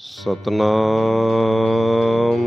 ਸਤਨਾਮ।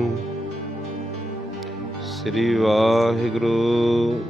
ਸ੍ਰੀ ਵਾਹਿਗੁਰੂ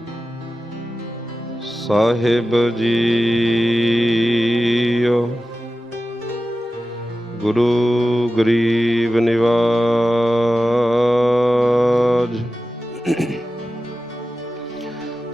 ਸਾਹਿਬ ਜੀਓ। ਗੁਰੂ ਗਰੀਬ ਨਿਵਾਜ।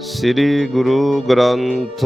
ਸ੍ਰੀ ਗੁਰੂ ਗ੍ਰੰਥ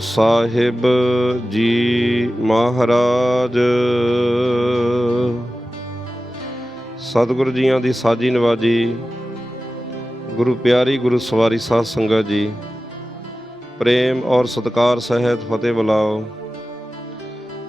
ਸਾਹਿਬ ਜੀ ਮਹਾਰਾਜ। ਸਤਿਗੁਰੂ ਜੀਆਂ ਦੀ ਸਾਜੀ ਨਵਾਜੀ, ਗੁਰੂ ਪਿਆਰੀ ਗੁਰੂ ਸਵਾਰੀ ਸਾਧ ਸੰਗਤ ਜੀ, ਪ੍ਰੇਮ ਔਰ ਸਤਕਾਰ ਸਹਿਤ ਫਤਿਹ ਬੁਲਾਓ।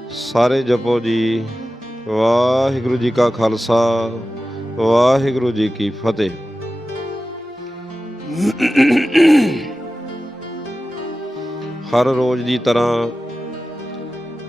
ਸਾਰੇ ਜਪੋ ਜੀ, ਵਾਹਿਗੁਰੂ ਜੀ ਕਾ ਖਾਲਸਾ, ਵਾਹਿਗੁਰੂ ਜੀ ਕੀ ਫਤਿਹ। ਹਰ ਰੋਜ਼ ਦੀ ਤਰ੍ਹਾਂ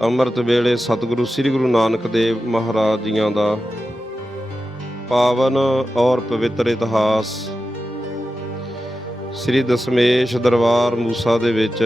ਅੰਮ੍ਰਿਤ ਵੇਲੇ ਸਤਿਗੁਰੂ ਸ੍ਰੀ ਗੁਰੂ ਨਾਨਕ ਦੇਵ ਮਹਾਰਾਜ ਜੀਆਂ ਦਾ ਪਾਵਨ ਔਰ ਪਵਿੱਤਰ ਇਤਿਹਾਸ। ਸ੍ਰੀ ਦਸ਼ਮੇਸ਼ ਦਰਬਾਰ ਮੂਸਾ ਦੇ ਵਿੱਚ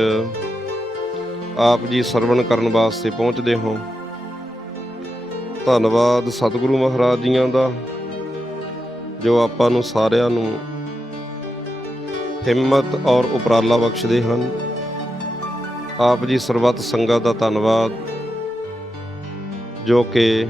ਆਪ ਜੀ ਸਰਵਣ ਕਰਨ ਵਾਸਤੇ ਪਹੁੰਚਦੇ ਹੋ। ਧੰਨਵਾਦ ਸਤਿਗੁਰੂ ਮਹਾਰਾਜ ਜੀਆਂ ਦਾ, ਜੋ ਆਪਾਂ ਨੂੰ ਸਾਰਿਆਂ ਨੂੰ ਹਿੰਮਤ ਔਰ ਉਪਰਾਲਾ ਬਖਸ਼ਦੇ ਹਨ। ਆਪ ਜੀ ਸਰਬੱਤ ਸੰਗਤ ਦਾ ਧੰਨਵਾਦ, ਜੋ ਕਿ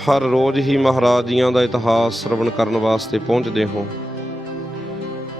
ਹਰ ਰੋਜ਼ ਹੀ ਮਹਾਰਾਜ ਜੀਆਂ ਦਾ ਇਤਿਹਾਸ ਸਰਵਣ ਕਰਨ ਵਾਸਤੇ ਪਹੁੰਚਦੇ ਹੋ।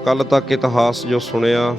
ਕੱਲ ਤੱਕ ਇਤਿਹਾਸ ਜੋ ਸੁਣਿਆ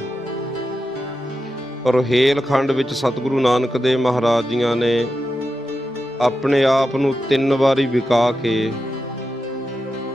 ਰੋਹੇਲਖੰਡ ਵਿੱਚ ਸਤਿਗੁਰੂ ਨਾਨਕ ਦੇਵ ਮਹਾਰਾਜ ਜੀਆਂ ਨੇ ਆਪਣੇ ਆਪ ਨੂੰ ਤਿੰਨ ਵਾਰੀ ਵਿਕਾ ਕੇ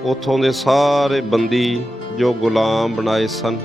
ਉਥੋਂ ਦੇ ਸਾਰੇ ਬੰਦੀ ਜੋ ਗੁਲਾਮ ਬਣਾਏ ਸਨ,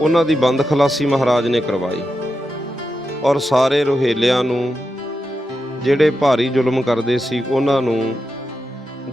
ਉਹਨਾਂ ਦੀ ਬੰਦ ਖਲਾਸੀ ਮਹਾਰਾਜ ਨੇ ਕਰਵਾਈ ਔਰ ਸਾਰੇ ਰੋਹੇਲਿਆਂ ਨੂੰ ਜਿਹੜੇ ਭਾਰੀ ਜ਼ੁਲਮ ਕਰਦੇ ਸੀ, ਉਹਨਾਂ ਨੂੰ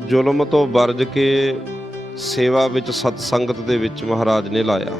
ਜ਼ੁਲਮ ਤੋਂ ਵਰਜ ਕੇ ਸੇਵਾ ਵਿੱਚ ਸਤ ਸੰਗਤ ਦੇ ਵਿੱਚ ਮਹਾਰਾਜ ਨੇ ਲਾਇਆ।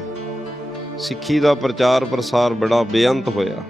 ਸਿੱਖੀ ਦਾ ਪ੍ਰਚਾਰ ਪ੍ਰਸਾਰ ਬੜਾ ਬੇਅੰਤ ਹੋਇਆ।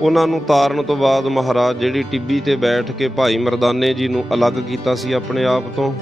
ਉਹਨਾਂ ਨੂੰ ਤਾਰਨ ਤੋਂ ਬਾਅਦ ਮਹਾਰਾਜ ਜਿਹੜੀ ਟਿੱਬੀ ਤੇ ਬੈਠ ਕੇ ਭਾਈ ਮਰਦਾਨੇ ਜੀ ਨੂੰ ਅਲੱਗ ਕੀਤਾ ਸੀ ਆਪਣੇ ਆਪ ਤੋਂ,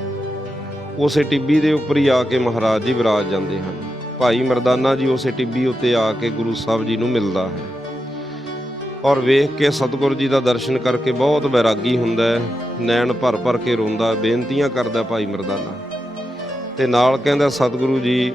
ਉਸੇ ਟਿੱਬੀ ਦੇ ਉੱਪਰ ਹੀ ਆ ਕੇ ਮਹਾਰਾਜ ਜੀ ਵਿਰਾਜ ਜਾਂਦੇ ਹਨ। ਭਾਈ ਮਰਦਾਨਾ ਜੀ ਉਸੇ ਟਿੱਬੀ ਉੱਤੇ ਆ ਕੇ ਗੁਰੂ ਸਾਹਿਬ ਜੀ ਨੂੰ ਮਿਲਦਾ ਹੈ। ਔਰ ਵੇਖ ਕੇ ਸਤਿਗੁਰੂ ਜੀ ਦਾ ਦਰਸ਼ਨ ਕਰਕੇ ਬਹੁਤ ਵੈਰਾਗੀ ਹੁੰਦਾ ਹੈ। ਨੈਣ ਭਰ ਭਰ ਕੇ ਰੋਂਦਾ, ਬੇਨਤੀਆਂ ਕਰਦਾ ਭਾਈ ਮਰਦਾਨਾ। ਤੇ ਨਾਲ ਕਹਿੰਦਾ ਸਤਿਗੁਰੂ ਜੀ,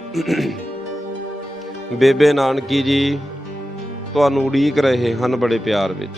ਬੇਬੇ ਨਾਨਕੀ ਜੀ, ਤੁਹਾਨੂੰ ਉਡੀਕ ਰਹੇ ਹਨ ਬੜੇ ਪਿਆਰ ਵਿੱਚ।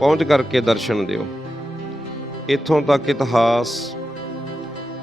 ਪਹੁੰਚ ਕਰਕੇ ਦਰਸ਼ਨ ਦਿਓ। ਇੱਥੋਂ ਤੱਕ ਇਤਿਹਾਸ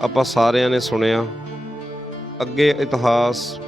ਆਪਾਂ ਸਾਰਿਆਂ ਨੇ ਸੁਣਿਆ। ਅੱਗੇ ਇਤਿਹਾਸ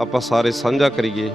ਆਪਾਂ ਸਾਰੇ ਸਾਂਝਾ ਕਰੀਏ।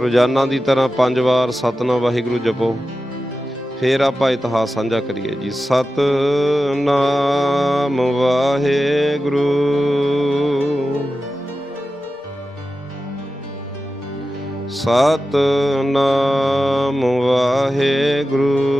ਰੋਜ਼ਾਨਾ ਦੀ ਤਰ੍ਹਾਂ ਪੰਜ ਵਾਰ ਸਤਨਾਮ ਵਾਹਿਗੁਰੂ ਜਪੋ। ਫੇਰ ਆਪਾਂ ਇਤਿਹਾਸ ਸਾਂਝਾ ਕਰੀਏ ਜੀ। ਸਤਨਾਮ ਵਾਹਿਗੁਰੂ। ਸਤਨਾਮ ਵਾਹਿਗੁਰੂ।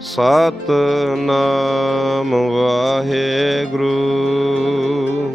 ਸਤਨਾਮ ਵਾਹਿਗੁਰੂ।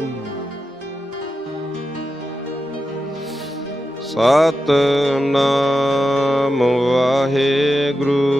ਸਤਨਾਮ ਵਾਹਿਗੁਰੂ।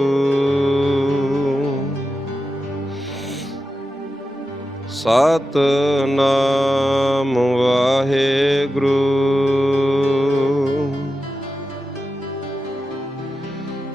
ਸਤਨਾਮ ਵਾਹਿਗੁਰੂ।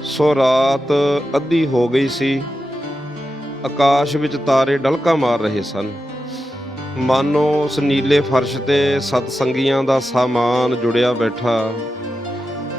ਸੋ ਰਾਤ ਅੱਧੀ ਹੋ ਗਈ ਸੀ। ਆਕਾਸ਼ ਵਿੱਚ ਤਾਰੇ ਡਲਕਾ ਮਾਰ ਰਹੇ ਸਨ। ਮਾਨੋ ਉਸ ਨੀਲੇ ਫਰਸ਼ ਤੇ ਸਤ ਸੰਗੀਆਂ ਦਾ ਸਾਮਾਨ ਜੁੜਿਆ ਬੈਠਾ।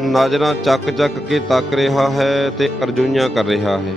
ਨਜ਼ਰਾਂ ਚੱਕ ਚੱਕ ਕੇ ਤੱਕ ਰਿਹਾ ਹੈ ਤੇ ਅਰਜੁਈਆਂ ਕਰ ਰਿਹਾ ਹੈ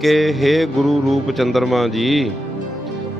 ਕਿ हे ਗੁਰੂ ਰੂਪ ਚੰਦਰਮਾ ਜੀ,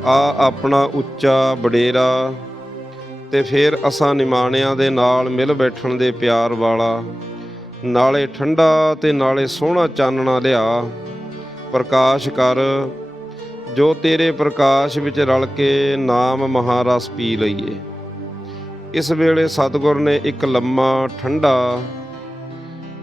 ਆ ਆਪਣਾ ਉੱਚਾ ਬਡੇਰਾ ਤੇ ਫਿਰ ਅਸਾਂ ਨਿਮਾਣਿਆਂ ਦੇ ਨਾਲ ਮਿਲ ਬੈਠਣ ਦੇ ਪਿਆਰ ਵਾਲਾ, ਨਾਲੇ ਠੰਡਾ ਤੇ ਨਾਲੇ ਸੋਹਣਾ ਚਾਨਣਾ ਲਿਆ। ਪ੍ਰਕਾਸ਼ ਕਰ ਜੋ ਤੇਰੇ ਪ੍ਰਕਾਸ਼ ਵਿੱਚ ਰਲ ਕੇ ਨਾਮ ਮਹਾਰਸ ਪੀ ਲਈਏ। ਇਸ ਵੇਲੇ ਸਤਿਗੁਰ ਨੇ ਇੱਕ ਲੰਮਾ ਠੰਡਾ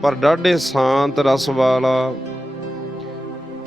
ਪਰ ਡਾਢੇ ਸ਼ਾਂਤ ਰਸ ਵਾਲਾ,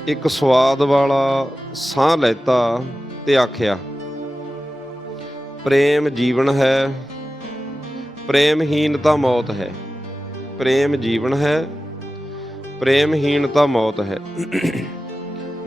ਇੱਕ ਸਵਾਦ ਵਾਲਾ ਸਾਹ ਲੈਤਾ ਤੇ ਆਖਿਆ, ਪ੍ਰੇਮ ਜੀਵਨ ਹੈ ਪ੍ਰੇਮਹੀਨਤਾ ਮੌਤ ਹੈ, ਪ੍ਰੇਮ ਜੀਵਨ ਹੈ ਪ੍ਰੇਮਹੀਨਤਾ ਮੌਤ ਹੈ।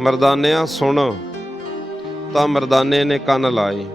ਮਰਦਾਨਿਆਂ ਸੁਣ, ਤਾਂ ਮਰਦਾਨੇ ਨੇ ਕੰਨ ਲਾਏ।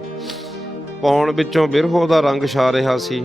ਪੌਣ ਵਿੱਚੋਂ ਬਿਰਹੋ ਦਾ ਰੰਗ ਛਾ ਰਿਹਾ ਸੀ।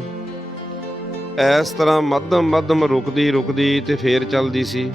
ਇਸ ਤਰ੍ਹਾਂ ਮੱਧਮ ਮੱਧਮ ਰੁਕਦੀ ਰੁਕਦੀ ਤੇ ਫੇਰ ਚੱਲਦੀ ਸੀ।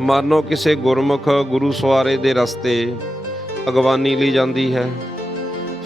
ਮਾਨੋ ਕਿਸੇ ਗੁਰਮੁਖ ਗੁਰੂ ਸਵਾਰੇ ਦੇ ਰਸਤੇ ਅਗਵਾਨੀ ਲਈ ਜਾਂਦੀ ਹੈ।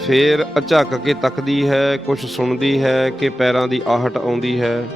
ਫੇਰ ਅਝੱਕ ਕੇ ਤੱਕਦੀ ਹੈ ਕੁਝ ਸੁਣਦੀ ਹੈ ਕਿ ਪੈਰਾਂ ਦੀ ਆਹਟ ਆਉਂਦੀ ਹੈ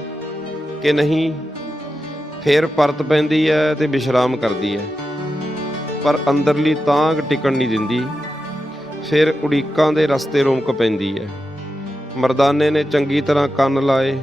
ਕਿ ਨਹੀਂ। ਫੇਰ ਪਰਤ ਪੈਂਦੀ ਹੈ ਤੇ ਵਿਸ਼ਰਾਮ ਕਰਦੀ ਹੈ। ਪਰ ਅੰਦਰਲੀ ਤਾਂਗ ਟਿਕਣ ਨਹੀਂ ਦਿੰਦੀ। ਫਿਰ ਉਡੀਕਾਂ ਦੇ ਰਸਤੇ ਰੋਕ ਪੈਂਦੀ ਹੈ। ਮਰਦਾਨੇ ਨੇ ਚੰਗੀ ਤਰ੍ਹਾਂ ਕੰਨ ਲਾਏ,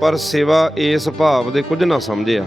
ਪਰ ਸਿਵਾ ਇਸ ਭਾਵ ਦੇ ਕੁਝ ਨਾ ਸਮਝਿਆ।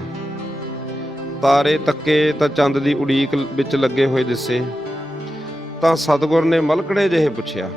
ਤਾਰੇ ਤੱਕੇ ਤਾਂ ਚੰਦ ਦੀ ਉਡੀਕ ਵਿੱਚ ਲੱਗੇ ਹੋਏ ਦਿਸੇ, ਤਾਂ ਸਤਗੁਰ ਨੇ ਮਲਕੜੇ ਜਿਹੇ ਪੁੱਛਿਆ,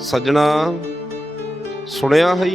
ਸਜਣਾ, ਸੁਣਿਆ ਹੈ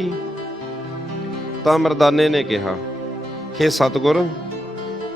ਤਾਂ ਮਰਦਾਨੇ ਨੇ ਕਿਹਾ, ਹੇ ਸਤਗੁਰ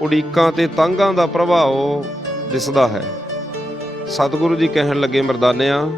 ਉਡੀਕਾਂ ਤੇ ਤਾਂਗਾਂ ਦਾ ਪ੍ਰਭਾਵ ਦਿਸਦਾ ਹੈ। ਸਤਿਗੁਰੂ ਜੀ ਕਹਿਣ ਲੱਗੇ, ਮਰਦਾਨਿਆਂ,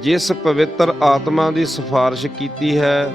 ਜਿਸ ਪਵਿੱਤਰ ਆਤਮਾ ਦੀ ਸਿਫਾਰਿਸ਼ ਕੀਤੀ ਹੈ,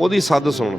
ਉਹਦੀ ਸੱਦ ਸੁਣ।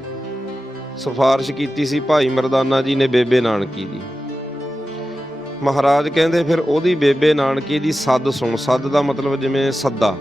ਸਿਫਾਰਿਸ਼ ਕੀਤੀ ਸੀ ਭਾਈ ਮਰਦਾਨਾ ਜੀ ਨੇ ਬੇਬੇ ਨਾਨਕੀ ਦੀ। ਮਹਾਰਾਜ ਕਹਿੰਦੇ, ਫਿਰ ਉਹਦੀ ਬੇਬੇ ਨਾਨਕੀ ਦੀ ਸੱਦ ਸੁਣ। ਸੱਦ ਦਾ ਮਤਲਬ ਜਿਵੇਂ ਸੱਦਾ।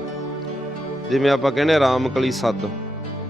ਜਿਵੇਂ ਆਪਾਂ ਕਹਿੰਦੇ ਰਾਮਕਲੀ ਸੱਦ।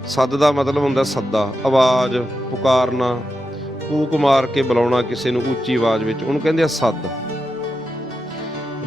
ਸੱਦ ਦਾ ਮਤਲਬ ਹੁੰਦਾ ਸੱਦਾ। ਆਵਾਜ਼, ਪੁਕਾਰਨਾ। ਕੂਕ ਮਾਰ ਕੇ ਬੁਲਾਉਣਾ ਕਿਸੇ ਨੂੰ ਉੱਚੀ ਆਵਾਜ਼ ਵਿੱਚ, ਉਹਨੂੰ ਕਹਿੰਦੇ ਆ ਸੱਦ।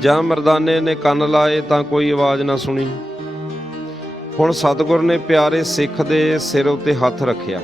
ਜਾਂ ਮਰਦਾਨੇ ਨੇ ਕੰਨ ਲਾਏ ਤਾਂ ਕੋਈ ਆਵਾਜ਼ ਨਾ ਸੁਣੀ। ਹੁਣ ਸਤਿਗੁਰ ਨੇ ਪਿਆਰੇ ਸਿੱਖ ਦੇ ਸਿਰ ਉੱਤੇ ਹੱਥ ਰੱਖਿਆ।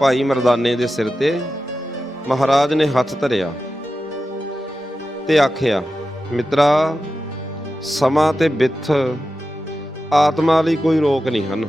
ਭਾਈ ਮਰਦਾਨੇ ਦੇ ਸਿਰ ਤੇ ਮਹਾਰਾਜ ਨੇ ਹੱਥ ਧਰਿਆ ਤੇ ਆਖਿਆ, ਮਿੱਤਰਾ, ਸਮਾਂ ਤੇ ਬਿੱਥ, ਆਤਮਾ ਲਈ ਕੋਈ ਰੋਕ ਨਹੀਂ ਹਨ।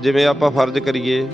ਜਿਵੇਂ ਆਪਾਂ ਫਰਜ਼ ਕਰੀਏ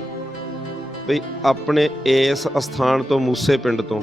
ਵੀ ਆਪਣੇ ਇਸ ਅਸਥਾਨ ਤੋਂ ਮੂਸੇ ਪਿੰਡ ਤੋਂ।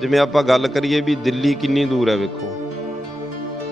ਜਿਵੇਂ ਆਪਾਂ ਗੱਲ ਕਰੀਏ ਵੀ ਦਿੱਲੀ ਕਿੰਨੀ ਦੂਰ ਹੈ ਵੇਖੋ।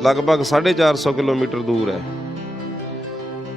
ਲਗਭਗ 450 ਕਿਲੋਮੀਟਰ ਦੂਰ ਹੈ।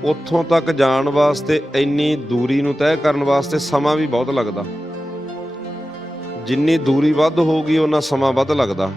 ਉੱਥੋਂ ਤੱਕ ਜਾਣ ਵਾਸਤੇ ਇੰਨੀ ਦੂਰੀ ਨੂੰ ਤੈਅ ਕਰਨ ਵਾਸਤੇ ਸਮਾਂ ਵੀ ਬਹੁਤ ਲੱਗਦਾ। ਜਿੰਨੀ ਦੂਰੀ ਵੱਧ ਹੋਊਗੀ ਉਹਨਾਂ ਸਮਾਂ ਵੱਧ ਲੱਗਦਾ।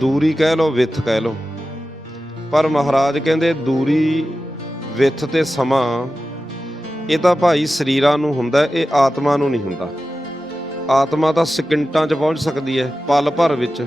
ਦੂਰੀ ਕਹਿ ਲਓ, ਵਿੱਥ ਕਹਿ ਲਓ। ਪਰ ਮਹਾਰਾਜ ਕਹਿੰਦੇ, ਦੂਰੀ, ਵਿੱਥ ਤੇ ਸਮਾਂ ਇਹ ਤਾਂ ਭਾਈ ਸਰੀਰਾਂ ਨੂੰ ਹੁੰਦਾ, ਇਹ ਆਤਮਾ ਨੂੰ ਨਹੀਂ ਹੁੰਦਾ। ਆਤਮਾ ਤਾਂ ਸਕਿੰਟਾਂ 'ਚ ਪਹੁੰਚ ਸਕਦੀ ਹੈ, ਪਲ ਭਰ ਵਿੱਚ।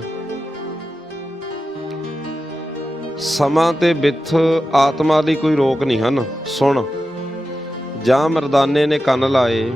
ਸਮਾਂ ਤੇ ਬਿੱਥ ਆਤਮਾ ਲਈ ਕੋਈ ਰੋਕ ਨਹੀਂ ਹਨ। ਸੁਣ, ਜਾਂ ਮਰਦਾਨੇ ਨੇ ਕੰਨ ਲਾਏ,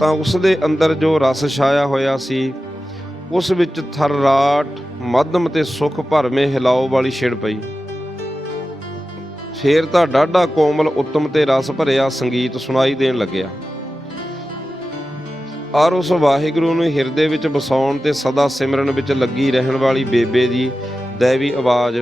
ਤਾਂ ਉਸ ਦੇ ਅੰਦਰ ਜੋ ਰਸ ਛਾਇਆ ਹੋਇਆ ਸੀ, ਉਸ ਵਿੱਚ ਥਰਰਾਟ, ਮੱਧਮ ਤੇ ਸੁਖ ਭਰਮੇ ਹਿਲਾਓ ਵਾਲੀ ਛਿੜ ਪਈ। ਫੇਰ ਤਾਂ ਡਾਢਾ ਕੋਮਲ ਉੱਤਮ ਤੇ ਰਸ ਭਰਿਆ ਸੰਗੀਤ ਸੁਣਾਈ ਦੇਣ ਲੱਗਿਆ। ਔਰ ਉਸ ਵਾਹਿਗੁਰੂ ਨੂੰ ਹਿਰਦੇ ਵਿੱਚ ਵਸਾਉਣ ਤੇ ਸਦਾ ਸਿਮਰਨ ਵਿੱਚ ਲੱਗੀ ਰਹਿਣ ਵਾਲੀ ਬੇਬੇ ਦੀ ਦੇਵੀ ਆਵਾਜ਼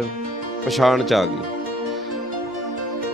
ਪਛਾਣ ਚ ਆ ਗਈ।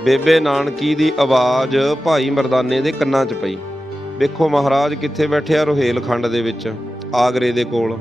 ਬੇਬੇ ਨਾਨਕੀ ਦੀ ਆਵਾਜ਼ ਭਾਈ ਮਰਦਾਨੇ ਦੇ ਕੰਨਾਂ 'ਚ ਪਈ। ਵੇਖੋ ਮਹਾਰਾਜ ਕਿੱਥੇ ਬੈਠਿਆ ਰੋਹੇਲਖੰਡ ਦੇ ਵਿੱਚ, ਆਗਰੇ ਦੇ ਕੋਲ।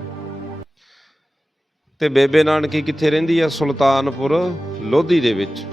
ਤੇ ਬੇਬੇ ਨਾਨਕੀ ਕਿੱਥੇ ਰਹਿੰਦੀ ਆ? ਸੁਲਤਾਨਪੁਰ ਲੋਧੀ ਦੇ ਵਿੱਚ।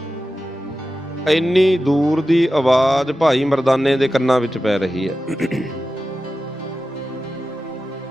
ਇੰਨੀ ਦੂਰ ਦੀ ਆਵਾਜ਼ ਭਾਈ ਮਰਦਾਨੇ ਦੇ ਕੰਨਾਂ ਵਿੱਚ ਪੈ ਰਹੀ ਹੈ।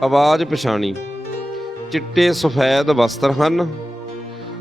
ਆਵਾਜ਼ ਪਛਾਣੀ। ਚਿੱਟੇ ਸਫੈਦ ਵਸਤਰ ਹਨ।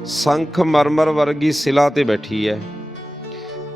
ਸੰਖ ਮਰਮਰ ਵਰਗੀ ਸਿਲਾ ਤੇ ਬੈਠੀ ਹੈ।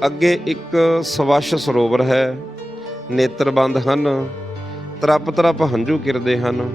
ਅੱਗੇ ਇੱਕ ਸਵੱਛ ਸਰੋਵਰ ਹੈ। ਨੇਤਰ ਬੰਦ ਹਨ। ਤਰਪ ਤਰਪ ਹੰਝੂ ਕਿਰਦੇ ਹਨ।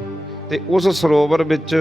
ਤੇ ਉਸ ਸਰੋਵਰ ਵਿੱਚ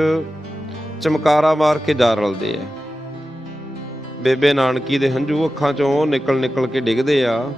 ਚਮਕਾਰਾ ਮਾਰ ਕੇ ਜਾ ਰਲਦੇ ਆ ਬੇਬੇ ਨਾਨਕੀ ਦੇ ਹੰਝੂ ਅੱਖਾਂ ਚੋਂ ਨਿਕਲ ਨਿਕਲ ਕੇ ਡਿੱਗਦੇ ਆ।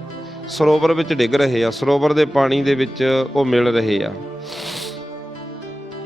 ਸਰੋਵਰ ਵਿੱਚ ਡਿੱਗ ਰਹੇ ਆ। ਸਰੋਵਰ ਦੇ ਪਾਣੀ ਦੇ ਵਿੱਚ ਉਹ ਮਿਲ ਰਹੇ ਆ।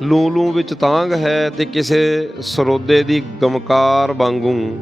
ਲੂ ਲੂ ਵਿੱਚ ਤਾਂਗ ਹੈ ਤੇ ਕਿਸੇ ਸਰੋਦੇ ਦੀ ਗਮਕਾਰ ਵਾਂਗੂ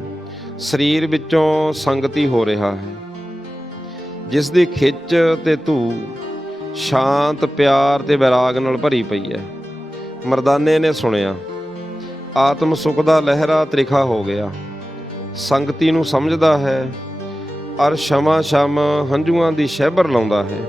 ਸਰੀਰ ਵਿੱਚੋਂ ਸੰਗਤੀ ਹੋ ਰਿਹਾ ਹੈ। ਜਿਸ ਦੀ ਖਿੱਚ ਤੇ ਧੂ ਸ਼ਾਂਤ, ਪਿਆਰ ਤੇ ਵਿਰਾਗ ਨਾਲ ਭਰੀ ਪਈ ਹੈ। ਮਰਦਾਨੇ ਨੇ ਸੁਣਿਆ, ਆਤਮ ਸੁਖ ਦਾ ਲਹਿਰਾ ਤ੍ਰਿਖਾ ਹੋ ਗਿਆ। ਸੰਗਤੀ ਨੂੰ ਸਮਝਦਾ ਹੈ, ਅਰ ਸ਼ਮਾ ਸ਼ਮ ਹੰਝੂਆਂ ਦੀ ਸ਼ਹਿਬਰ ਲਾਉਂਦਾ ਹੈ।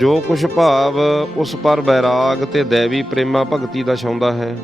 ਜੋ ਕੁਛ ਭਾਵ ਉਸ ਪਰ ਬੈਰਾਗ ਤੇ ਦੇਵੀ ਪ੍ਰੇਮਾ ਭਗਤੀ ਦਾ ਛਾਉਂਦਾ ਹੈ,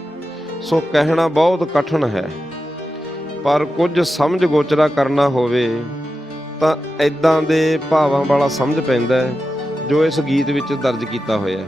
ਸੋ ਕਹਿਣਾ ਬਹੁਤ ਕਠਨ ਹੈ। ਪਰ ਕੁਝ ਸਮਝ ਗੋਚਰਾ ਕਰਨਾ ਹੋਵੇ, ਤਾਂ ਐਦਾਂ ਦੇ ਭਾਵਾਂ ਵਾਲਾ ਸਮਝ ਪੈਂਦਾ ਜੋ ਇਸ ਗੀਤ ਵਿੱਚ ਦਰਜ ਕੀਤਾ ਹੋਇਆ ਹੈ।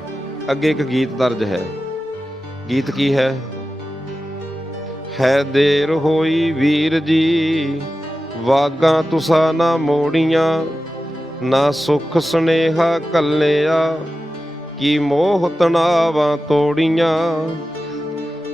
ਅੱਗੇ ਇੱਕ ਗੀਤ ਦਰਜ ਹੈ। ਗੀਤ ਕੀ ਹੈ? ਹੈ ਦੇਰ ਹੋਈ ਵੀਰ ਜੀ, ਵਾਗਾਂ ਤੁਸਾਂ ਨਾ ਮੋੜੀਆਂ, ਨਾ ਸੁਖ ਸੁਨੇਹਾ ਕੱਲਿਆ ਕੀ ਮੋਹ ਤਣਾਵਾਂ ਤੋੜੀਆਂ,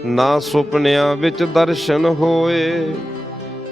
ਨਾ ਸੁਪਨਿਆਂ ਵਿੱਚ ਦਰਸ਼ਨ ਹੋਏ,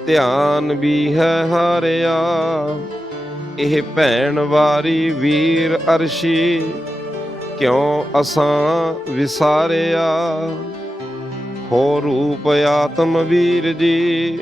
ਧਿਆਨ ਵੀ ਹੈ ਹਾਰਿਆ। ਇਹ ਭੈਣ ਵਾਰੀ ਵੀਰ ਅਰਸ਼ੀ, ਕਿਉਂ ਅਸਾਂ ਵਿਸਾਰਿਆ? ਹੋ ਰੂਪ ਆਤਮ ਵੀਰ ਜੀ,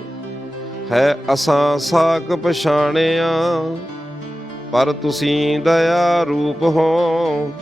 ਹੈ ਅਸਾਂ ਸਾਕ ਪਛਾਣਿਆ। ਪਰ ਤੁਸੀਂ ਦਇਆ ਰੂਪ ਹੋ,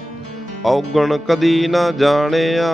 ਔਗਣ ਕਦੀ ਨਾ ਜਾਣਿਆ।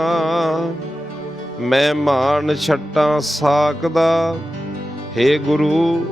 ਮੈਂ ਮਾਨ ਛੱਟਾਂ ਸਾਕ ਦਾ, ਹੇ ਗੁਰੂ,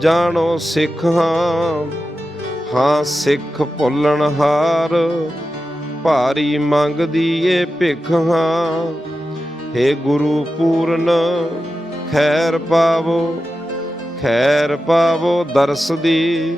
ਜਾਣੋ ਸਿੱਖ ਹਾਂ। ਹਾਂ ਸਿੱਖ ਭੁੱਲਣ ਹਾਰ, ਭਾਰੀ ਮੰਗਦੀ ਏ ਭਿਖ ਹਾਂ। ਹੇ ਗੁਰੂ ਪੂਰਨ, ਖੈਰ ਪਾਵੋ ਖੈਰ ਪਾਵੋ ਦਰਸ ਦੀ।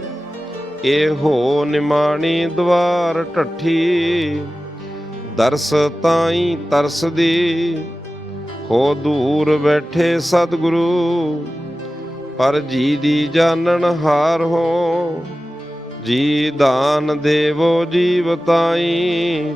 ਇਹੋ ਨਿਮਾਣੀ ਦਵਾਰ ਢੱਠੀ, ਦਰਸ ਤਾਈ ਤਰਸਦੀ ਹੋ ਦੂਰ ਬੈਠੇ ਸਤਿਗੁਰੂ, ਪਰ ਜੀ ਦੀ ਜਾਣਨ ਹਾਰ ਹੋ। ਜੀ ਦਾਨ ਦੇਵੋ ਜੀਵ ਤਾਈ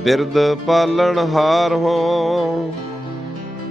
ਬਿਰਦ ਪਾਲਣ ਹਾਰ ਹੋ।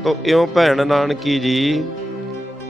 ਤੋ ਇਉਂ ਭੈਣ ਨਾਨਕੀ ਜੀ,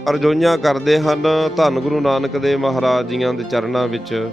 ਅਰਜ਼ੋਈਆਂ ਕਰਦੇ ਹਨ ਧੰਨ ਗੁਰੂ ਨਾਨਕ ਦੇਵ ਮਹਾਰਾਜ ਜੀਆਂ ਦੇ ਚਰਨਾਂ ਵਿੱਚ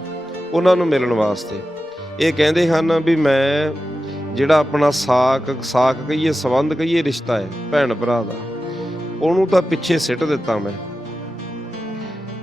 ਉਹਨਾਂ ਨੂੰ ਮਿਲਣ ਵਾਸਤੇ। ਇਹ ਕਹਿੰਦੇ ਹਨ ਵੀ ਮੈਂ ਜਿਹੜਾ ਆਪਣਾ ਸਾਕ ਸਾਕ ਕਹੀਏ, ਸਬੰਧ ਕਹੀਏ, ਰਿਸ਼ਤਾ ਹੈ, ਭੈਣ ਭਰਾ ਦਾ, ਉਹਨੂੰ ਤਾਂ ਪਿੱਛੇ ਸਿੱਟ ਦਿੱਤਾ ਮੈਂ।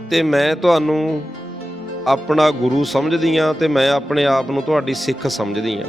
ਤੇ ਮੈਂ ਤੁਹਾਨੂੰ ਆਪਣਾ ਗੁਰੂ ਸਮਝਦੀ ਆ ਤੇ ਮੈਂ ਆਪਣੇ ਆਪ ਨੂੰ ਤੁਹਾਡੀ ਸਿੱਖ ਸਮਝਦੀ ਆ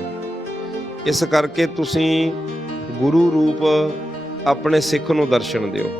ਇਸ ਕਰਕੇ ਤੁਸੀਂ ਗੁਰੂ ਰੂਪ ਆਪਣੇ ਸਿੱਖ ਨੂੰ ਦਰਸ਼ਨ ਦਿਓ।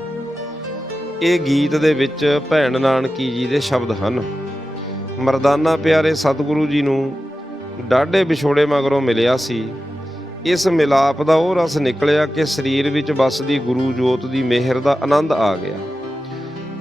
ਇਹ ਗੀਤ ਦੇ ਵਿੱਚ ਭੈਣ ਨਾਨਕੀ ਜੀ ਦੇ ਸ਼ਬਦ ਹਨ। ਮਰਦਾਨਾ ਪਿਆਰੇ ਸਤਿਗੁਰੂ ਜੀ ਨੂੰ ਡਾਢੇ ਵਿਛੋੜੇ ਮਗਰੋਂ ਮਿਲਿਆ ਸੀ। ਇਸ ਮਿਲਾਪ ਦਾ ਉਹ ਰਸ ਨਿਕਲਿਆ ਕਿ ਸਰੀਰ ਵਿੱਚ ਵਸਦੀ ਗੁਰੂ ਜੋਤ ਦੀ ਮਿਹਰ ਦਾ ਆਨੰਦ ਆ ਗਿਆ।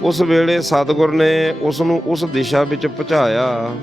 ਉਸ ਵੇਲੇ ਸਤਿਗੁਰ ਨੇ ਉਸ ਨੂੰ ਉਸ ਦਿਸ਼ਾ ਵਿੱਚ ਪਹੁੰਚਾਇਆ।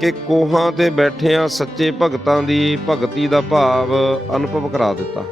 ਕਿ ਕੋਹਾਂ ਤੇ ਬੈਠਿਆਂ ਸੱਚੇ ਭਗਤਾਂ ਦੀ ਭਗਤੀ ਦਾ ਭਾਵ ਅਨੁਭਵ ਕਰਾ ਦਿੱਤਾ।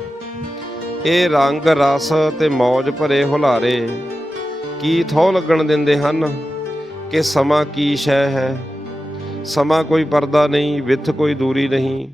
ਇਹ ਰੰਗ, ਰਸ ਤੇ ਮੌਜ ਭਰੇ ਹੁਲਾਰੇ ਕੀ ਥੋ ਲੱਗਣ ਦਿੰਦੇ ਹਨ ਕਿ ਸਮਾਂ ਕੀ ਸ਼ੈ ਹੈ? ਸਮਾਂ ਕੋਈ ਪਰਦਾ ਨਹੀਂ, ਵਿਥ ਕੋਈ ਦੂਰੀ ਨਹੀਂ।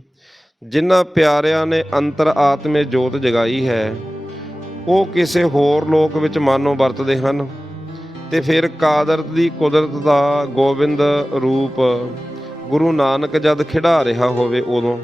ਜਿਨ੍ਹਾਂ ਪਿਆਰਿਆਂ ਨੇ ਅੰਤਰ ਆਤਮੇ ਜੋਤ ਜਗਾਈ ਹੈ, ਉਹ ਕਿਸੇ ਹੋਰ ਲੋਕ ਵਿੱਚ ਮਾਨੋ ਵਰਤਦੇ ਹਨ। ਤੇ ਫਿਰ ਕਾਦਰਤ ਦੀ ਕੁਦਰਤ ਦਾ ਗੋਬਿੰਦ ਰੂਪ ਗੁਰੂ ਨਾਨਕ ਜਦ ਖਿਡਾ ਰਿਹਾ ਹੋਵੇ ਉਦੋਂ,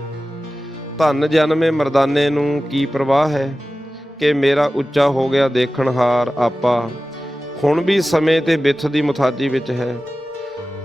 ਧੰਨ ਜਨਮੇ ਮਰਦਾਨੇ ਨੂੰ ਕੀ ਪ੍ਰਵਾਹ ਹੈ? ਕਿ ਮੇਰਾ ਉੱਚਾ ਹੋ ਗਿਆ ਦੇਖਣਹਾਰ ਆਪਾ, ਹੁਣ ਵੀ ਸਮੇਂ ਤੇ ਬਿੱਥ ਦੀ ਮੁਥਾਜੀ ਵਿੱਚ ਹੈ।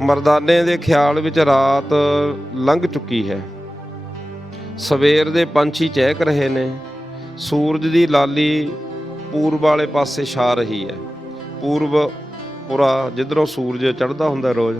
ਮਰਦਾਨੇ ਦੇ ਖਿਆਲ ਵਿੱਚ ਰਾਤ ਲੰਘ ਚੁੱਕੀ ਹੈ। ਸਵੇਰ ਦੇ ਪੰਛੀ ਚਹਿਕ ਰਹੇ ਨੇ, ਸੂਰਜ ਦੀ ਲਾਲੀ ਪੂਰਬ ਵਾਲੇ ਪਾਸੇ ਛਾ ਰਹੀ ਹੈ। ਪੂਰਬ, ਪੁਰਾ, ਜਿੱਧਰੋਂ ਸੂਰਜ ਚੜ੍ਹਦਾ ਹੁੰਦਾ ਰੋਜ਼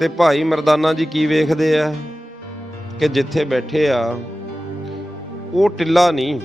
ਤੇ ਭਾਈ ਮਰਦਾਨਾ ਜੀ ਕੀ ਵੇਖਦੇ ਆ? ਕਿ ਜਿੱਥੇ ਬੈਠੇ ਆ, ਉਹ ਟਿੱਲਾ ਨਹੀਂ,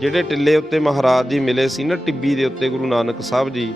ਜਿਹੜੇ ਟਿੱਲੇ ਉੱਤੇ ਮਹਾਰਾਜ ਜੀ ਮਿਲੇ ਸੀ ਨਾ, ਟਿੱਬੀ ਦੇ ਉੱਤੇ ਗੁਰੂ ਨਾਨਕ ਸਾਹਿਬ ਜੀ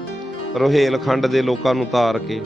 ਰੋਹੇਲਖੰਡ ਦੇ ਲੋਕਾਂ ਨੂੰ ਤਾਰ ਕੇ।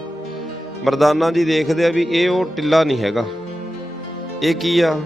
ਮਰਦਾਨਾ ਜੀ ਦੇਖਦੇ ਆ ਵੀ ਇਹ ਉਹ ਟਿੱਲਾ ਨਹੀਂ ਹੈਗਾ। ਇਹ ਕੀ ਆ?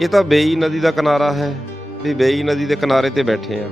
ਇਹ ਤਾਂ ਬੇਈ ਨਦੀ ਦਾ ਕਿਨਾਰਾ ਹੈ, ਵੀ ਬੇਈ ਨਦੀ ਦੇ ਕਿਨਾਰੇ ਤੇ ਬੈਠੇ ਆ।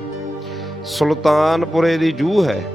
ਸੁਲਤਾਨਪੁਰੇ ਦੀ ਜੂਹ ਹੈ।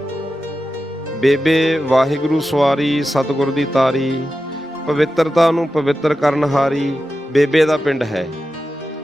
ਬੇਬੇ ਵਾਹਿਗੁਰੂ ਸਵਾਰੀ, ਸਤਿਗੁਰ ਦੀ ਤਾਰੀ ਪਵਿੱਤਰਤਾ ਨੂੰ ਪਵਿੱਤਰ ਕਰਨ ਹਾਰੀ ਬੇਬੇ ਦਾ ਪਿੰਡ ਹੈ,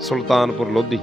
ਸੁਲਤਾਨਪੁਰ ਲੋਧੀ।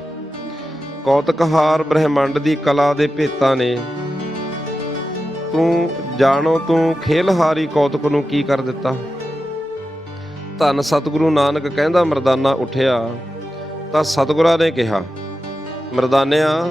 ਕੌਤਕਹਾਰ ਬ੍ਰਹਿਮੰਡ ਦੀ ਕਲਾ ਦੇ ਭੇਤਾਂ ਨੇ ਤੂੰ ਜਾਣੋ ਤੂੰ ਖੇਲਹਾਰੀ ਕੌਤਕ ਨੂੰ ਕੀ ਕਰ ਦਿੱਤਾ? ਧੰਨ ਸਤਿਗੁਰੂ ਨਾਨਕ ਕਹਿੰਦਾ ਮਰਦਾਨਾ ਉੱਠਿਆ, ਤਾਂ ਸਤਿਗੁਰਾਂ ਨੇ ਕਿਹਾ, ਮਰਦਾਨਿਆ,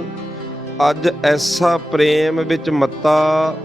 ਅੱਜ ਐਸਾ ਪ੍ਰੇਮ ਵਿੱਚ ਮੱਤਾ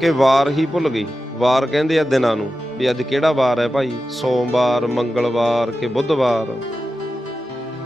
ਕਿ ਵਾਰ ਹੀ ਭੁੱਲ ਗਈ। ਵਾਰ ਕਹਿੰਦੇ ਆ ਦਿਨਾਂ ਨੂੰ ਵੀ ਅੱਜ ਕਿਹੜਾ ਵਾਰ ਹੈ ਭਾਈ? ਸੋਮਵਾਰ, ਮੰਗਲਵਾਰ ਕਿ ਬੁੱਧਵਾਰ?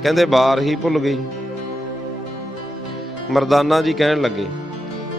ਕਹਿੰਦੇ ਵਾਰ ਹੀ ਭੁੱਲ ਗਈ। ਮਰਦਾਨਾ ਜੀ ਕਹਿਣ ਲੱਗੇ,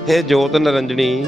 ਹੇ ਜੋਤ ਨਰੰਜਣੀ,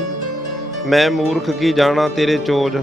ਮੈਂ ਮੂਰਖ ਕੀ ਜਾਣਾ ਤੇਰੇ ਚੋਜ?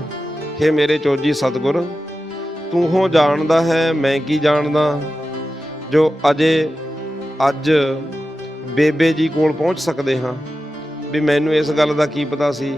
ਹੇ ਮੇਰੇ ਚੋਜੀ ਸਤਗੁਰ, ਤੂੰ ਹੋ ਜਾਣਦਾ ਹੈ, ਮੈਂ ਕੀ ਜਾਣਦਾ? ਜੋ ਅਜੇ, ਅੱਜ ਬੇਬੇ ਜੀ ਕੋਲ ਪਹੁੰਚ ਸਕਦੇ ਹਾਂ। ਵੀ ਮੈਨੂੰ ਇਸ ਗੱਲ ਦਾ ਕੀ ਪਤਾ ਸੀ?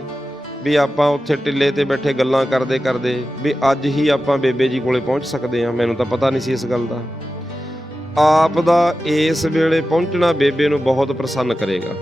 ਵੀ ਆਪਾਂ ਉੱਥੇ ਟਿੱਲੇ ਤੇ ਬੈਠੇ ਗੱਲਾਂ ਕਰਦੇ ਕਰਦੇ ਵੀ ਅੱਜ ਹੀ ਆਪਾਂ ਬੇਬੇ ਜੀ ਕੋਲੇ ਪਹੁੰਚ ਸਕਦੇ ਹਾਂ, ਮੈਨੂੰ ਤਾਂ ਪਤਾ ਨਹੀਂ ਸੀ ਇਸ ਗੱਲ ਦਾ। ਆਪ ਦਾ ਇਸ ਵੇਲੇ ਪਹੁੰਚਣਾ ਬੇਬੇ ਨੂੰ ਬਹੁਤ ਪ੍ਰਸੰਨ ਕਰੇਗਾ।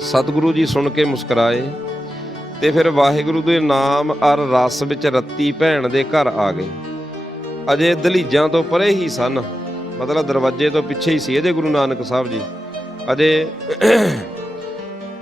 ਸਤਿਗੁਰੂ ਜੀ ਸੁਣ ਕੇ ਮੁਸਕਰਾਏ ਤੇ ਫਿਰ ਵਾਹਿਗੁਰੂ ਦੇ ਨਾਮ ਅਰ ਰਸ ਵਿੱਚ ਰੱਤੀ ਭੈਣ ਦੇ ਘਰ ਆ ਗਏ। ਅਜੇ ਦਲੀਜਾਂ ਤੋਂ ਪਰੇ ਹੀ ਸਨ, ਮਤਲਬ ਦਰਵਾਜ਼ੇ ਤੋਂ ਪਿੱਛੇ ਹੀ ਸੀ ਇਹਦੇ ਗੁਰੂ ਨਾਨਕ ਸਾਹਿਬ ਜੀ। ਅਜੇ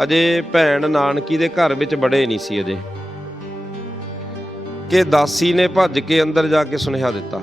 ਅਜੇ ਭੈਣ ਨਾਨਕੀ ਦੇ ਘਰ ਵਿੱਚ ਬੜੇ ਨਹੀਂ ਸੀ ਅਜੇ। ਕਿ ਦਾਸੀ ਨੇ ਭੱਜ ਕੇ ਅੰਦਰ ਜਾ ਕੇ ਸੁਨੇਹਾ ਦਿੱਤਾ।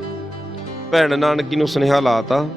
ਭੈਣ ਨਾਨਕੀ ਨੂੰ ਸੁਨੇਹਾ ਲਾਤਾ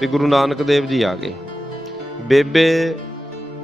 ਤੇ ਗੁਰੂ ਨਾਨਕ ਦੇਵ ਜੀ ਆ ਗਏ। ਬੇਬੇ,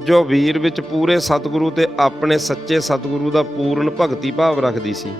ਜੋ ਵੀਰ ਵਿੱਚ ਪੂਰੇ ਸਤਿਗੁਰੂ ਤੇ ਆਪਣੇ ਸੱਚੇ ਸਤਿਗੁਰੂ ਦਾ ਪੂਰਨ ਭਗਤੀ ਭਾਵ ਰੱਖਦੀ ਸੀ,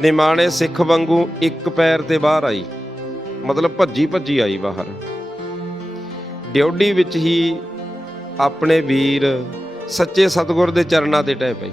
ਨਿਮਾਣੇ ਸਿੱਖ ਵਾਂਗੂ ਇੱਕ ਪੈਰ ਤੇ ਬਾਹਰ ਆਈ, ਮਤਲਬ ਭੱਜੀ ਭੱਜੀ ਆਈ ਬਾਹਰ। ਡਿਉਢੀ ਵਿੱਚ ਹੀ ਆਪਣੇ ਵੀਰ ਸੱਚੇ ਸਤਿਗੁਰ ਦੇ ਚਰਨਾਂ ਤੇ ਟਹਿ ਪਈ।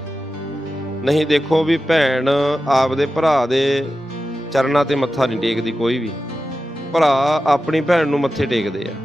ਨਹੀਂ ਦੇਖੋ ਵੀ ਭੈਣ ਆਪਦੇ ਭਰਾ ਦੇ ਚਰਨਾਂ ਤੇ ਮੱਥਾ ਨਹੀਂ ਟੇਕਦੀ ਕੋਈ ਵੀ। ਭਰਾ ਆਪਣੀ ਭੈਣ ਨੂੰ ਮੱਥੇ ਟੇਕਦੇ ਆ।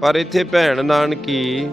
ਪਰ ਇੱਥੇ ਭੈਣ ਨਾਨਕੀ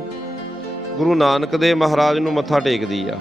ਗੁਰੂ ਨਾਨਕ ਦੇ ਮਹਾਰਾਜ ਨੂੰ ਮੱਥਾ ਟੇਕਦੀ ਆ।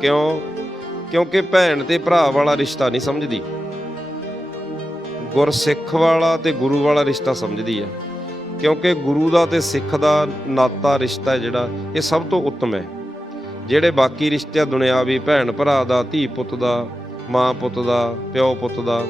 ਕਿਉਂ? ਕਿਉਂਕਿ ਭੈਣ ਤੇ ਭਰਾ ਵਾਲਾ ਰਿਸ਼ਤਾ ਨਹੀਂ ਸਮਝਦੀ। ਗੁਰਸਿੱਖ ਵਾਲਾ ਤੇ ਗੁਰੂ ਵਾਲਾ ਰਿਸ਼ਤਾ ਸਮਝਦੀ ਆ। ਕਿਉਂਕਿ ਗੁਰੂ ਦਾ ਤੇ ਸਿੱਖ ਦਾ ਨਾਤਾ, ਰਿਸ਼ਤਾ ਜਿਹੜਾ, ਇਹ ਸਭ ਤੋਂ ਉੱਤਮ ਹੈ। ਜਿਹੜੇ ਬਾਕੀ ਰਿਸ਼ਤੇ ਆ ਦੁਨਿਆਵੀ ਭੈਣ ਭਰਾ ਦਾ, ਧੀ ਪੁੱਤ ਦਾ, ਮਾਂ ਪੁੱਤ ਦਾ, ਪਿਓ ਪੁੱਤ ਦਾ,